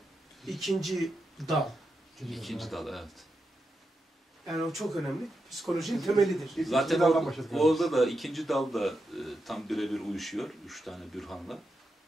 ikinci dal. İkinci dal, evet. Yani o çok önemli. Psikolojinin temelidir. Biz Zaten ikinci daldan o, başladık. orada da ikinci dalda e, tam birebir uyuşuyor. Üç tane bürhanla,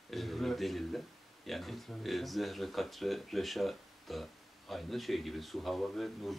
e, Zühre. delille. Yani Katre, e, zehre, katre, reşa da aynı şey gibi. Su, hava ve nur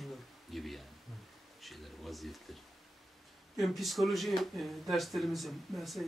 gibi yani. Şeyler, vaziyetleri. Benim psikoloji e, derslerimizin mesela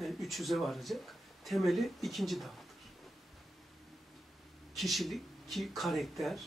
e, 300'e varacak. Temeli ikinci daldır. Kişilik, ki karakter, yani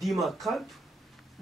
dima, kalp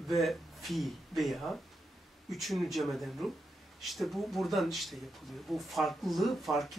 ve fiil veya üçüncü cemeden ruh. İşte bu buradan işte yapılıyor. Bu farklılığı fark,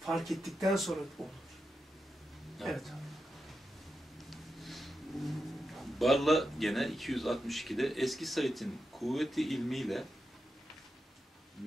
fark ettikten sonra olur. Evet. Barla gene 262'de eski Said'in kuvveti ilmiyle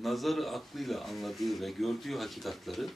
nazarı aklıyla anladığı ve gördüğü hakikatları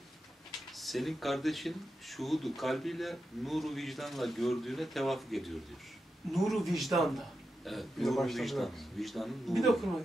senin kardeşin şuhudu kalbiyle nuru vicdanla gördüğüne tevafuk ediyor diyor. Nuru vicdanla. Evet, Bir de nuru vicdan. Vicdanın nuru. Bir de okuma.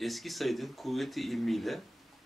Eski Said'in kuvveti ilmiyle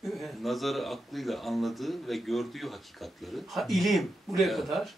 Evet. nazarı aklıyla anladığı ve gördüğü hakikatları Ha, ilim buraya Evet. kadar.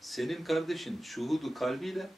senin kardeşin şuhudu kalbiyle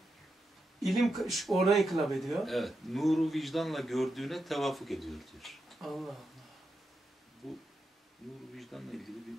İlim oradan inkılap ediyor. evet nuru vicdanla gördüğüne tevafuk ediyor diyor. Allah Allah. Bu nur vicdanla ilgili bir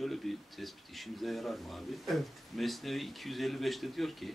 şöyle bir tespit işimize yarar mı abi? Evet. Mesnevi 255'te diyor ki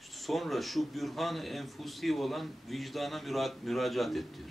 sonra şu bürhan-ı enfusi olan vicdana müra müracaat et diyor.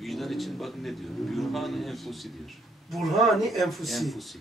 Vicdan için bakın ne diyor? Bürhan-ı enfusi diyor. Burhani enfusi. Enfusi.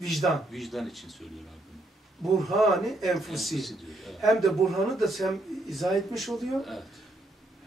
Vicdan. Vicdan için söylüyor abi. Burhani enfusi. Enfusi diyor. Evet. Hem de burhanı da sen izah etmiş oluyor. evet.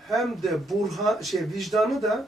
Hem de burhan şey vicdanı da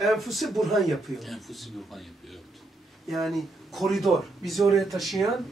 enfusi burhan yapıyor. Enfusi bürhan yapıyor. Evet. Yani koridor. Bizi oraya taşıyan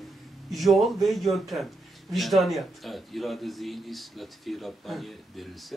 yol ve yöntem. Vicdaniyat. Evet, irade, zihin, his, latife-i Rabbaniye denilse,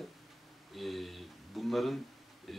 e, bunların e,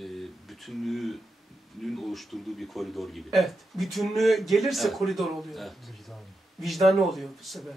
bütünlüğünün oluşturduğu bir koridor gibi. Evet. Bütünlüğü gelirse Evet. koridor oluyor. Evet. Vicdan. Vicdanı oluyor bu sefer.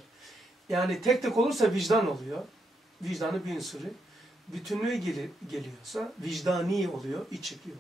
Yani tek tek olursa vicdan oluyor. Vicdanı bir unsuru. Bütünlüğü geli- geliyorsa vicdani oluyor, iç çıkıyor.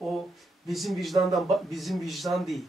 O bizim vicdandan bizim vicdan değil.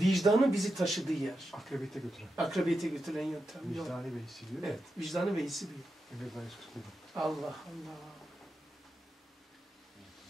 Vicdanın bizi taşıdığı yer. Akrebiyete götüren. Akrabiyete götüren yöntem. Yok. Vicdani ve hissediyor. Evet, vicdanı ve hissi bir. Emir Dayıs Kutlu'da. Allah Allah.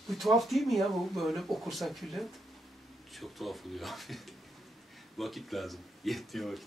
Bu tuhaf değil mi ya bu böyle okursan külliyat? Çok tuhaf oluyor abi. vakit lazım. Yetmiyor vakit.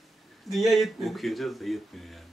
Dünya yetmiyor. Okuyacağız da yetmiyor yani.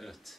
Evet.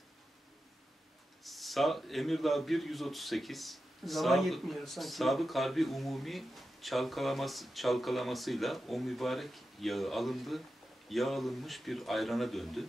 Sa Emirdağ 1 138 Zaman Sabık- yetmiyor sanki. Sabık harbi umumi çalkalaması, çalkalamasıyla o mübarek yağı alındı, yağ alınmış bir ayrana döndü.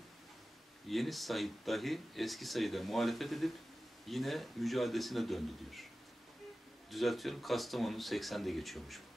Yeni Said dahi eski Said'e muhalefet edip yine mücadelesine döndü diyor. Düzeltiyorum, Kastamonu 80'de geçiyormuş bu.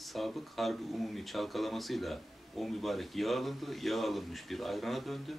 Sabık harbi umumi çalkalamasıyla o mübarek yağ alındı, yağ alınmış bir ayrana döndü.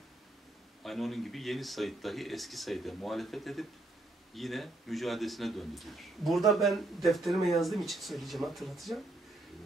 Aynı onun gibi yeni Said dahi eski Said'e muhalefet edip yine mücadelesine döndü diyor. Burada ben defterime yazdığım için söyleyeceğim, hatırlatacağım.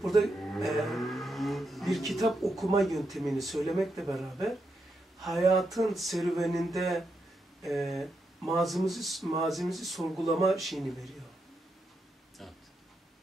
Burada e, bir kitap okuma yöntemini söylemekle beraber hayatın serüveninde e, mazimizi, mazimizi sorgulama şeyini veriyor. Evet.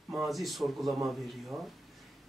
Mazi sorgulama veriyor.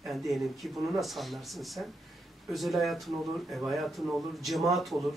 Yani diyelim ki bunu nasıl anlarsın sen? Özel hayatın olur, ev hayatın olur, cemaat olur.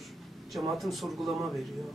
Cemaatin sorgulama veriyor.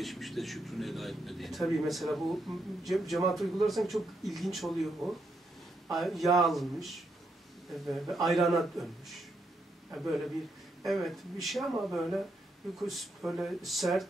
Geçmişte şükrünü eda etmediğini. E, tabii mesela bu ce- cemaat uygularsan çok ilginç oluyor. Ay- Yağ alınmış ve, ve ayrana dönmüş. Yani böyle bir evet bir şey ama böyle bir- böyle sert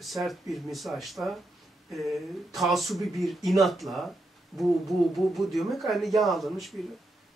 sert bir mizaçla e, tasubi bir inatla bu bu bu bu demek aynı yağ alınmış bir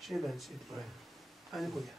şey benziyor. Hani bu ya.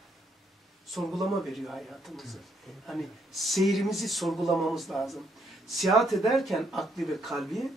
Sorgulama veriyor hayatımızı. Hani seyrimizi sorgulamamız lazım. Seyahat ederken akli ve kalbi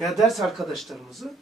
veya ders arkadaşlarımızı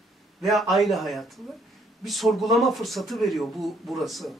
veya aile hayatını bir sorgulama fırsatı veriyor bu burası.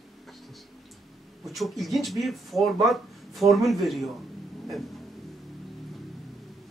Bu çok ilginç bir format, formül veriyor. Evet.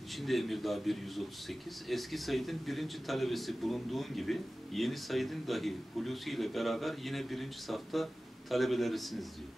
Şimdi Emirdağ 1 138 eski Said'in birinci talebesi bulunduğun gibi yeni Said'in dahi Hulusi ile beraber yine birinci safta talebelerisiniz diyor.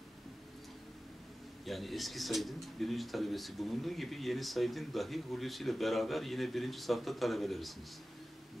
Yani eski Said'in birinci talebesi bulunduğu gibi yeni Said'in dahi Hulusi ile beraber yine birinci safta talebelerisiniz.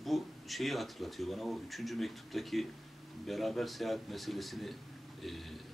Bu şeyi hatırlatıyor bana o üçüncü mektuptaki beraber seyahat meselesini e,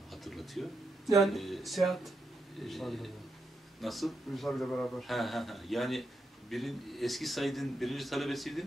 hatırlatıyor. Yani E, seyahat e, nasıl? Hulusi abiyle beraber. Ha, ha, ha. Yani birin, eski Said'in birinci talebesiydin.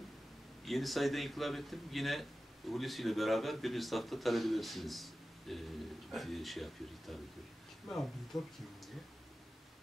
Yeni Said'e inkılap ettim. Yine Hulusi ile beraber birinci safta talebelersiniz. Ee, diye şey yapıyor, hitap ediyor. Kim abi? Tabii ki.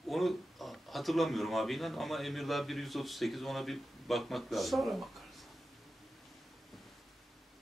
Onu hatırlamıyorum abi inan ama Emirdağ 138 ona bir bakmak lazım. Sonra bakarız.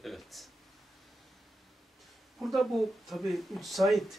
Evet. Burada bu tabii Üç Said,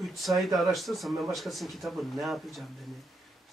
Üç Said'i araştırırsam ben başkasının kitabını ne yapacağım beni?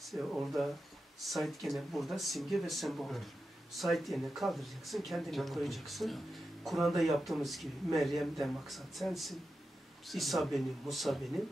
İşte Orada Said gene burada simge ve sembol. Evet. Said yerine kaldıracaksın, kendini Canım koyacaksın. Kur'an'da yaptığımız gibi Meryem'den maksat sensin. İsa benim, Musa benim.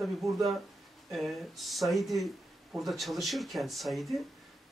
Tabi burada e, Said'i burada çalışırken Said'i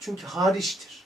çünkü hariçtir.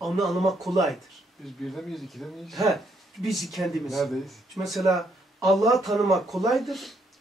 Onu anlamak kolaydır. Biz birde miyiz, ikide miyiz? He, biz kendimiz. Neredeyiz? Mesela Allah'ı tanımak kolaydır.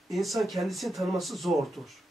İnsan kendisini tanıması zordur.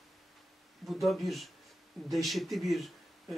Bu da bir dehşetli bir e,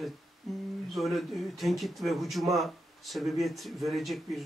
böyle tenkit ve hücuma sebebiyet verecek bir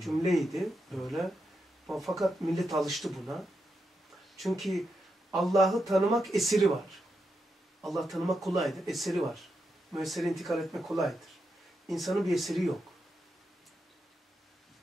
cümleydi böyle. Fakat millet alıştı buna. Çünkü Allah'ı tanımak eseri var. Allah tanımak kolaydır, eseri var. Müessere intikal etmek kolaydır. İnsanın bir eseri yok.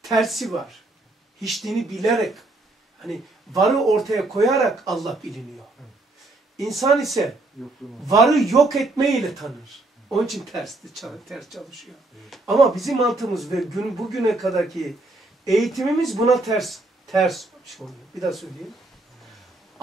Tersi var. Hiçliğini bilerek, hani varı ortaya koyarak Allah biliniyor. İnsan ise varı yok etmeyle tanır. Onun için ters, ters çalışıyor. Ama bizim mantığımız ve gün, bugüne kadarki eğitimimiz buna ters ters oluyor. Bir daha söyleyeyim.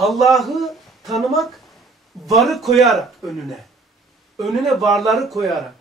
Allah'ı tanımak varı koyarak önüne. Önüne varları koyarak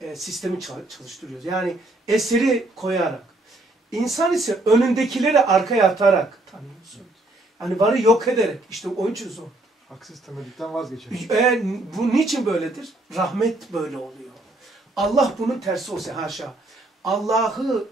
e, sistemi çal- çalıştırıyoruz. Yani eseri koyarak. İnsan ise önündekileri arkaya atarak tanıyorsun. Yani varı yok ederek. İşte onun için zor. Haksız temelikten vazgeçelim. Eğer bu niçin böyledir? Rahmet böyle oluyor. Allah bunun tersi olsa haşa. Allah'ı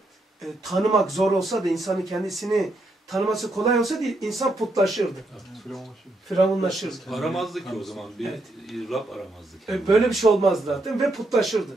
e, tanımak zor olsa da insanın kendisini tanıması kolay olsa değil insan putlaşırdı. Firavunlaşıyor. Firavunlaşırdı. Aramazdı ki o zaman. Bir Evet. Rab aramazdı. E, kendini. Böyle bir şey olmazdı zaten ve putlaşırdı.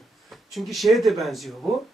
Çünkü şeye de benziyor bu.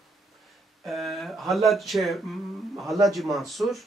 E, Hallac, şey, Hallacı Mansur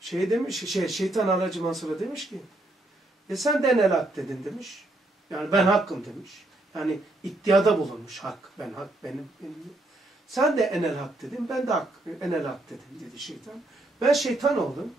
şey demiş, şey, şeytan Hallacı Mansur'a demiş ki e sen de enel hak dedin demiş. Yani ben hakkım demiş. Yani iddiada bulunmuş hak. Ben hak benim. benim. Sen de enel hak dedin. Ben de hak, enel hak dedim dedi şeytan. Ben şeytan oldum.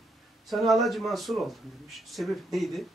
Sen Hallacı Mansur oldun demiş. Sebep neydi?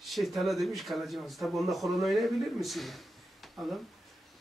Şeytana demiş ki Hallacı Mansur. Tabi onunla horon oynayabilir misin? Yani? Adam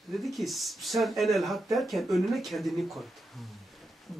dedi ki sen enel hak derken önüne kendini koydun.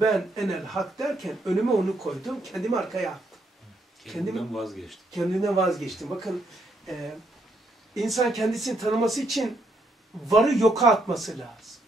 Ben enel hak derken önüme onu koydum. Kendimi arkaya attım. Kendinden vazgeçti. Kendinden vazgeçtim. Bakın e, insan kendisini tanıması için varı yoka atması lazım.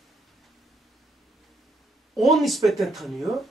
O nispetten tanıyor.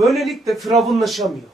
Böylelikle firavunlaşamıyor.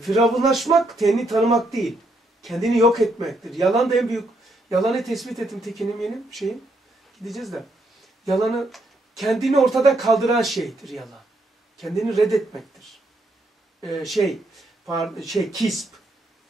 Firavunlaşmak kendini tanımak değil. Kendini yok etmektir. Yalan da en büyük. Yalanı tespit ettim tekinim benim şeyim. Gideceğiz de. Yalanı kendini ortadan kaldıran şeydir yalan. Kendini reddetmektir. Ee, şey, pardon, şey kisp.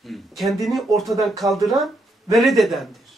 Hı. Kendini ortadan kaldıran ve reddedendir.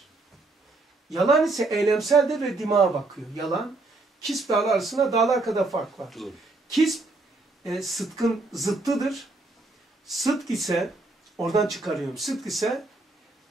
Yalan ise eylemseldir ve dimağa bakıyor. Yalan, kisp dağlar arasında dağlar kadar fark var. Doğru. Kisp e, sıdkın zıttıdır. Sıdk ise, oradan çıkarıyorum, sıdk ise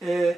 e,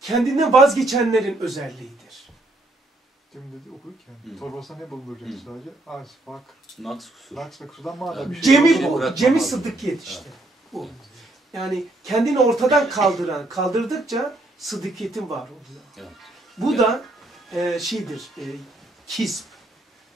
kendinden vazgeçenlerin özelliğidir. Demin dedi okurken Hı. torbasına ne bulunduracaktı Hı. sadece? Az, bak, Naks kusur. laks ve kusudan madem Evet. bir şey Cemil Cemil bu, bırakmam Cemil lazım. sıddıkiyet işte. Bu. Yani kendini ortadan kaldıran, kaldırdıkça sıddıkiyetin var oluyor. Evet. Bu da e, şeydir, e, kisp.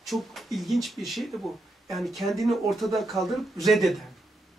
Çok ilginç bir şey de bu. Yani kendini ortadan kaldırıp reddeden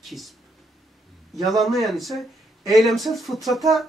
kisp. Yalanlayan ise eylemsel fıtrata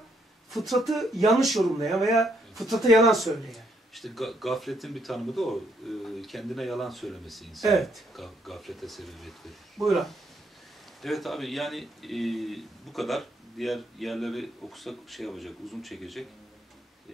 fıtratı yanlış yorumlayan veya fıtrata yalan söyleyen. İşte ga- gafletin bir tanımı da o. Ee, kendine yalan söylemesi insan. Evet. Ga- gaflete sebebiyet verir. Buyurun. Evet abi yani e, bu kadar. Diğer yerleri okusak şey yapacak, uzun çekecek. E,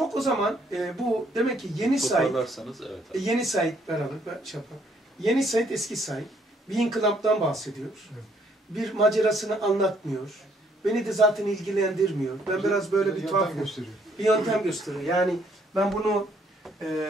Çok o zaman e, bu demek ki yeni Said, evet e, yeni Said beraber ben şey yapalım. Yeni Said eski Said. Bir inkılaptan bahsediyor. Evet. Bir macerasını anlatmıyor. Beni de zaten ilgilendirmiyor. Ben biraz böyle bir Yöntem tuhaf gösteriyor. bir yöntem gösteriyor. Yani ben bunu e,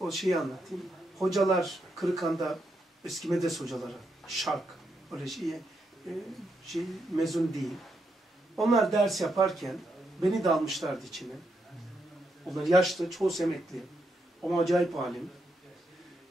o şeyi anlatayım. Hocalar Kırıkhan'da eski medres hocaları şark öyle şey, e, şey mezun değil. Onlar ders yaparken beni de almışlardı içine. Onlar yaşlı, çoğu emekli. Ama acayip alim.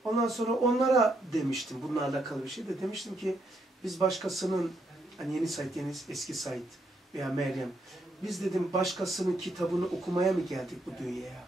Ondan sonra onlara demiştim bununla alakalı bir şey de demiştim ki biz başkasının hani yeni Said, yeni eski Said veya Meryem biz dedim başkasının kitabını okumaya mı geldik bu dünyaya?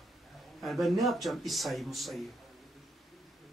Yani ben ne yapacağım İsa'yı Musa'yı?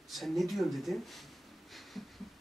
Sen ne diyorsun dedim.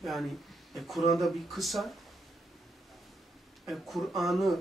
Yani e, Kur'an'da bir kısa e, Kur'an'ı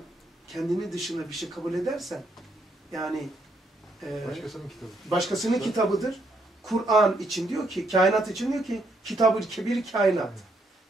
kendini dışında bir şey kabul edersen yani e, Başkasının kitabı. başkasının kitabıdır. Kur'an için diyor ki, kainat için diyor ki kitabı kebir kainat.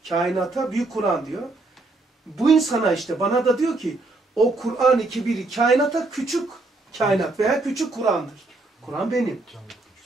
Kainata büyük Kur'an diyor. Bu insana işte bana da diyor ki o Kur'an-ı Kebir kainata küçük kainat veya küçük Kur'an'dır. Kur'an benim.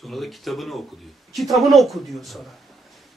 Sonra da kitabını oku diyor. Kitabını oku diyor sonra.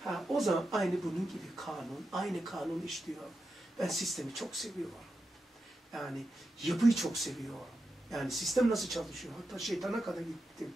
Ha, o zaman aynı bunun gibi kanun, aynı kanun işliyor. Ben sistemi çok seviyorum. Yani yapıyı çok seviyorum. Yani sistem nasıl çalışıyor? Hatta şeytana kadar gittim.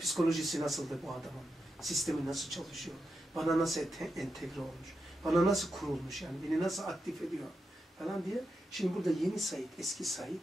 Psikolojisi nasıldı bu adamın? Sistemi nasıl çalışıyor? Bana nasıl ente- entegre olmuş? Bana nasıl kurulmuş yani? Beni nasıl aktif ediyor? Falan diye. Şimdi burada yeni Said, eski Said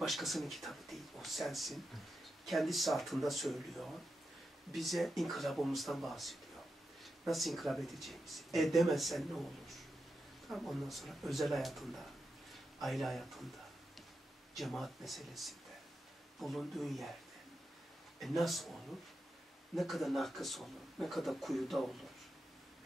başkasının kitabı değil. O sensin. Kendi saatinde söylüyor. Bize inkılabımızdan bahsediyor. Nasıl inkılap edeceğimizi. Edemezsen ne olur? Tamam ondan sonra özel hayatında, aile hayatında, cemaat meselesinde, bulunduğun yerde. E nasıl olur? Ne kadar nakıs olur? Ne kadar kuyuda olur?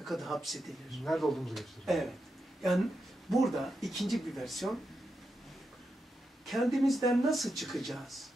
Ne kadar hapsedilir? Nerede olduğumuzu gösteriyor. Evet. Yani burada ikinci bir versiyon kendimizden nasıl çıkacağız?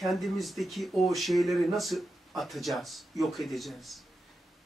Kendimizdeki o şeyleri nasıl atacağız, yok edeceğiz?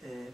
Ee,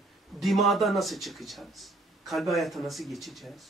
dimağda nasıl çıkacağız? Kalbi hayata nasıl geçeceğiz?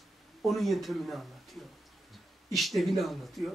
Onun yöntemini anlatıyor. İşlevini anlatıyor.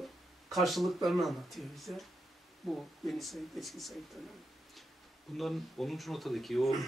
Karşılıklarını anlatıyor bize. Bu yeni Said, eski Said dönemi. Bunların 10. notadaki o e,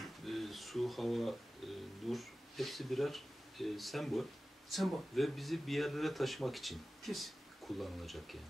su, hava, e, nur hepsi birer e, sembol Sen bu. ve bizi bir yerlere taşımak için Kes. kullanılacak yani.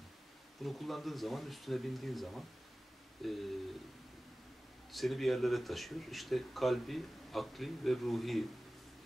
Bunu kullandığın zaman, üstüne bindiğin zaman e, seni bir yerlere taşıyor. İşte kalbi, akli ve ruhi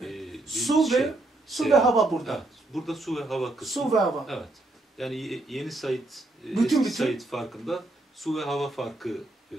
e, bir Su şey. ve su ve Seyahat. hava burada. Evet, burada su ve hava kısmı. Su ve hava. Evet. Yani ye- yeni Said, e, Bütün eski bütün- Said farkında su ve hava farkı e,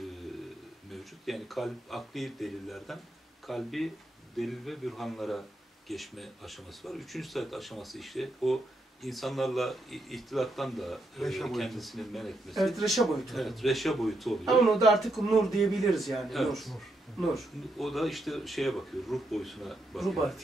mevcut. Yani kalp, akli delillerden kalbi delil ve bürhanlara geçme aşaması var. Üçüncü Said aşaması işte o insanlarla ihtilattan da e, boyutu. kendisini men etmesi. Evet, reşa boyutu. Evet, reşa boyutu oluyor. Ama onu da artık nur diyebiliriz yani. Evet. Nur. Nur. Nur. O da işte şeye bakıyor, ruh boyutuna bakıyor. Ruh boyutu.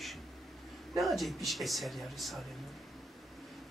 Ne acayip bir eser ya Risale-i Nur.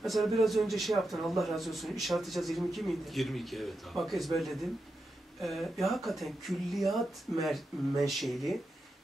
Mesela biraz önce şey yaptın Allah razı olsun. İşareteceğiz 22 miydi? 22 evet abi. Bak ezberledim. Ee, ya hakikaten külliyat mer menşeli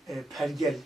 e, pergel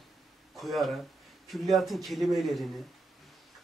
koyarak külliyatın kelimelerini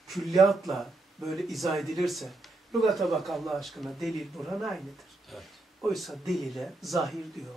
külliyatla böyle izah edilirse lügata bak Allah aşkına delil Burhan aynıdır. Evet. Oysa delile zahir diyor,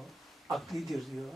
aklidir diyor.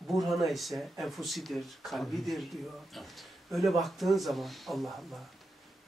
Burhan'a ise enfusidir, kalbidir diyor. Evet. Öyle baktığın zaman Allah Allah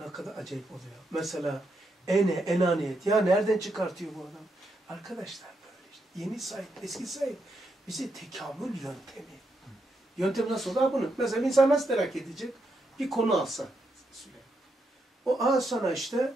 ne kadar acayip oluyor. Mesela ene, enaniyet. Ya nereden çıkartıyor bu adam? Arkadaşlar böyle işte. Yeni Said, eski Said bize tekamül yöntemi. Yöntem nasıl olur? Bunu. Mesela insan nasıl terak edecek? Bir konu alsa. O al sana işte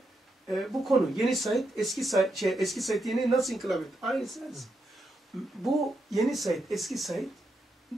e, bu konu. Yeni Said, eski Said, şey, eski Said yeni nasıl inkılap etti? Aynı sensin. Bu yeni Said, eski Said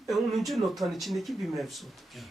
10. notanın içindeki bir mevzudur. Evet.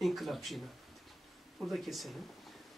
İnkılap şeyini. Burada keselim.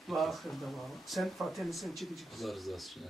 Ve ahir devamı. Sen Fatiha'nı sen çekeceksin. Allah rızası için.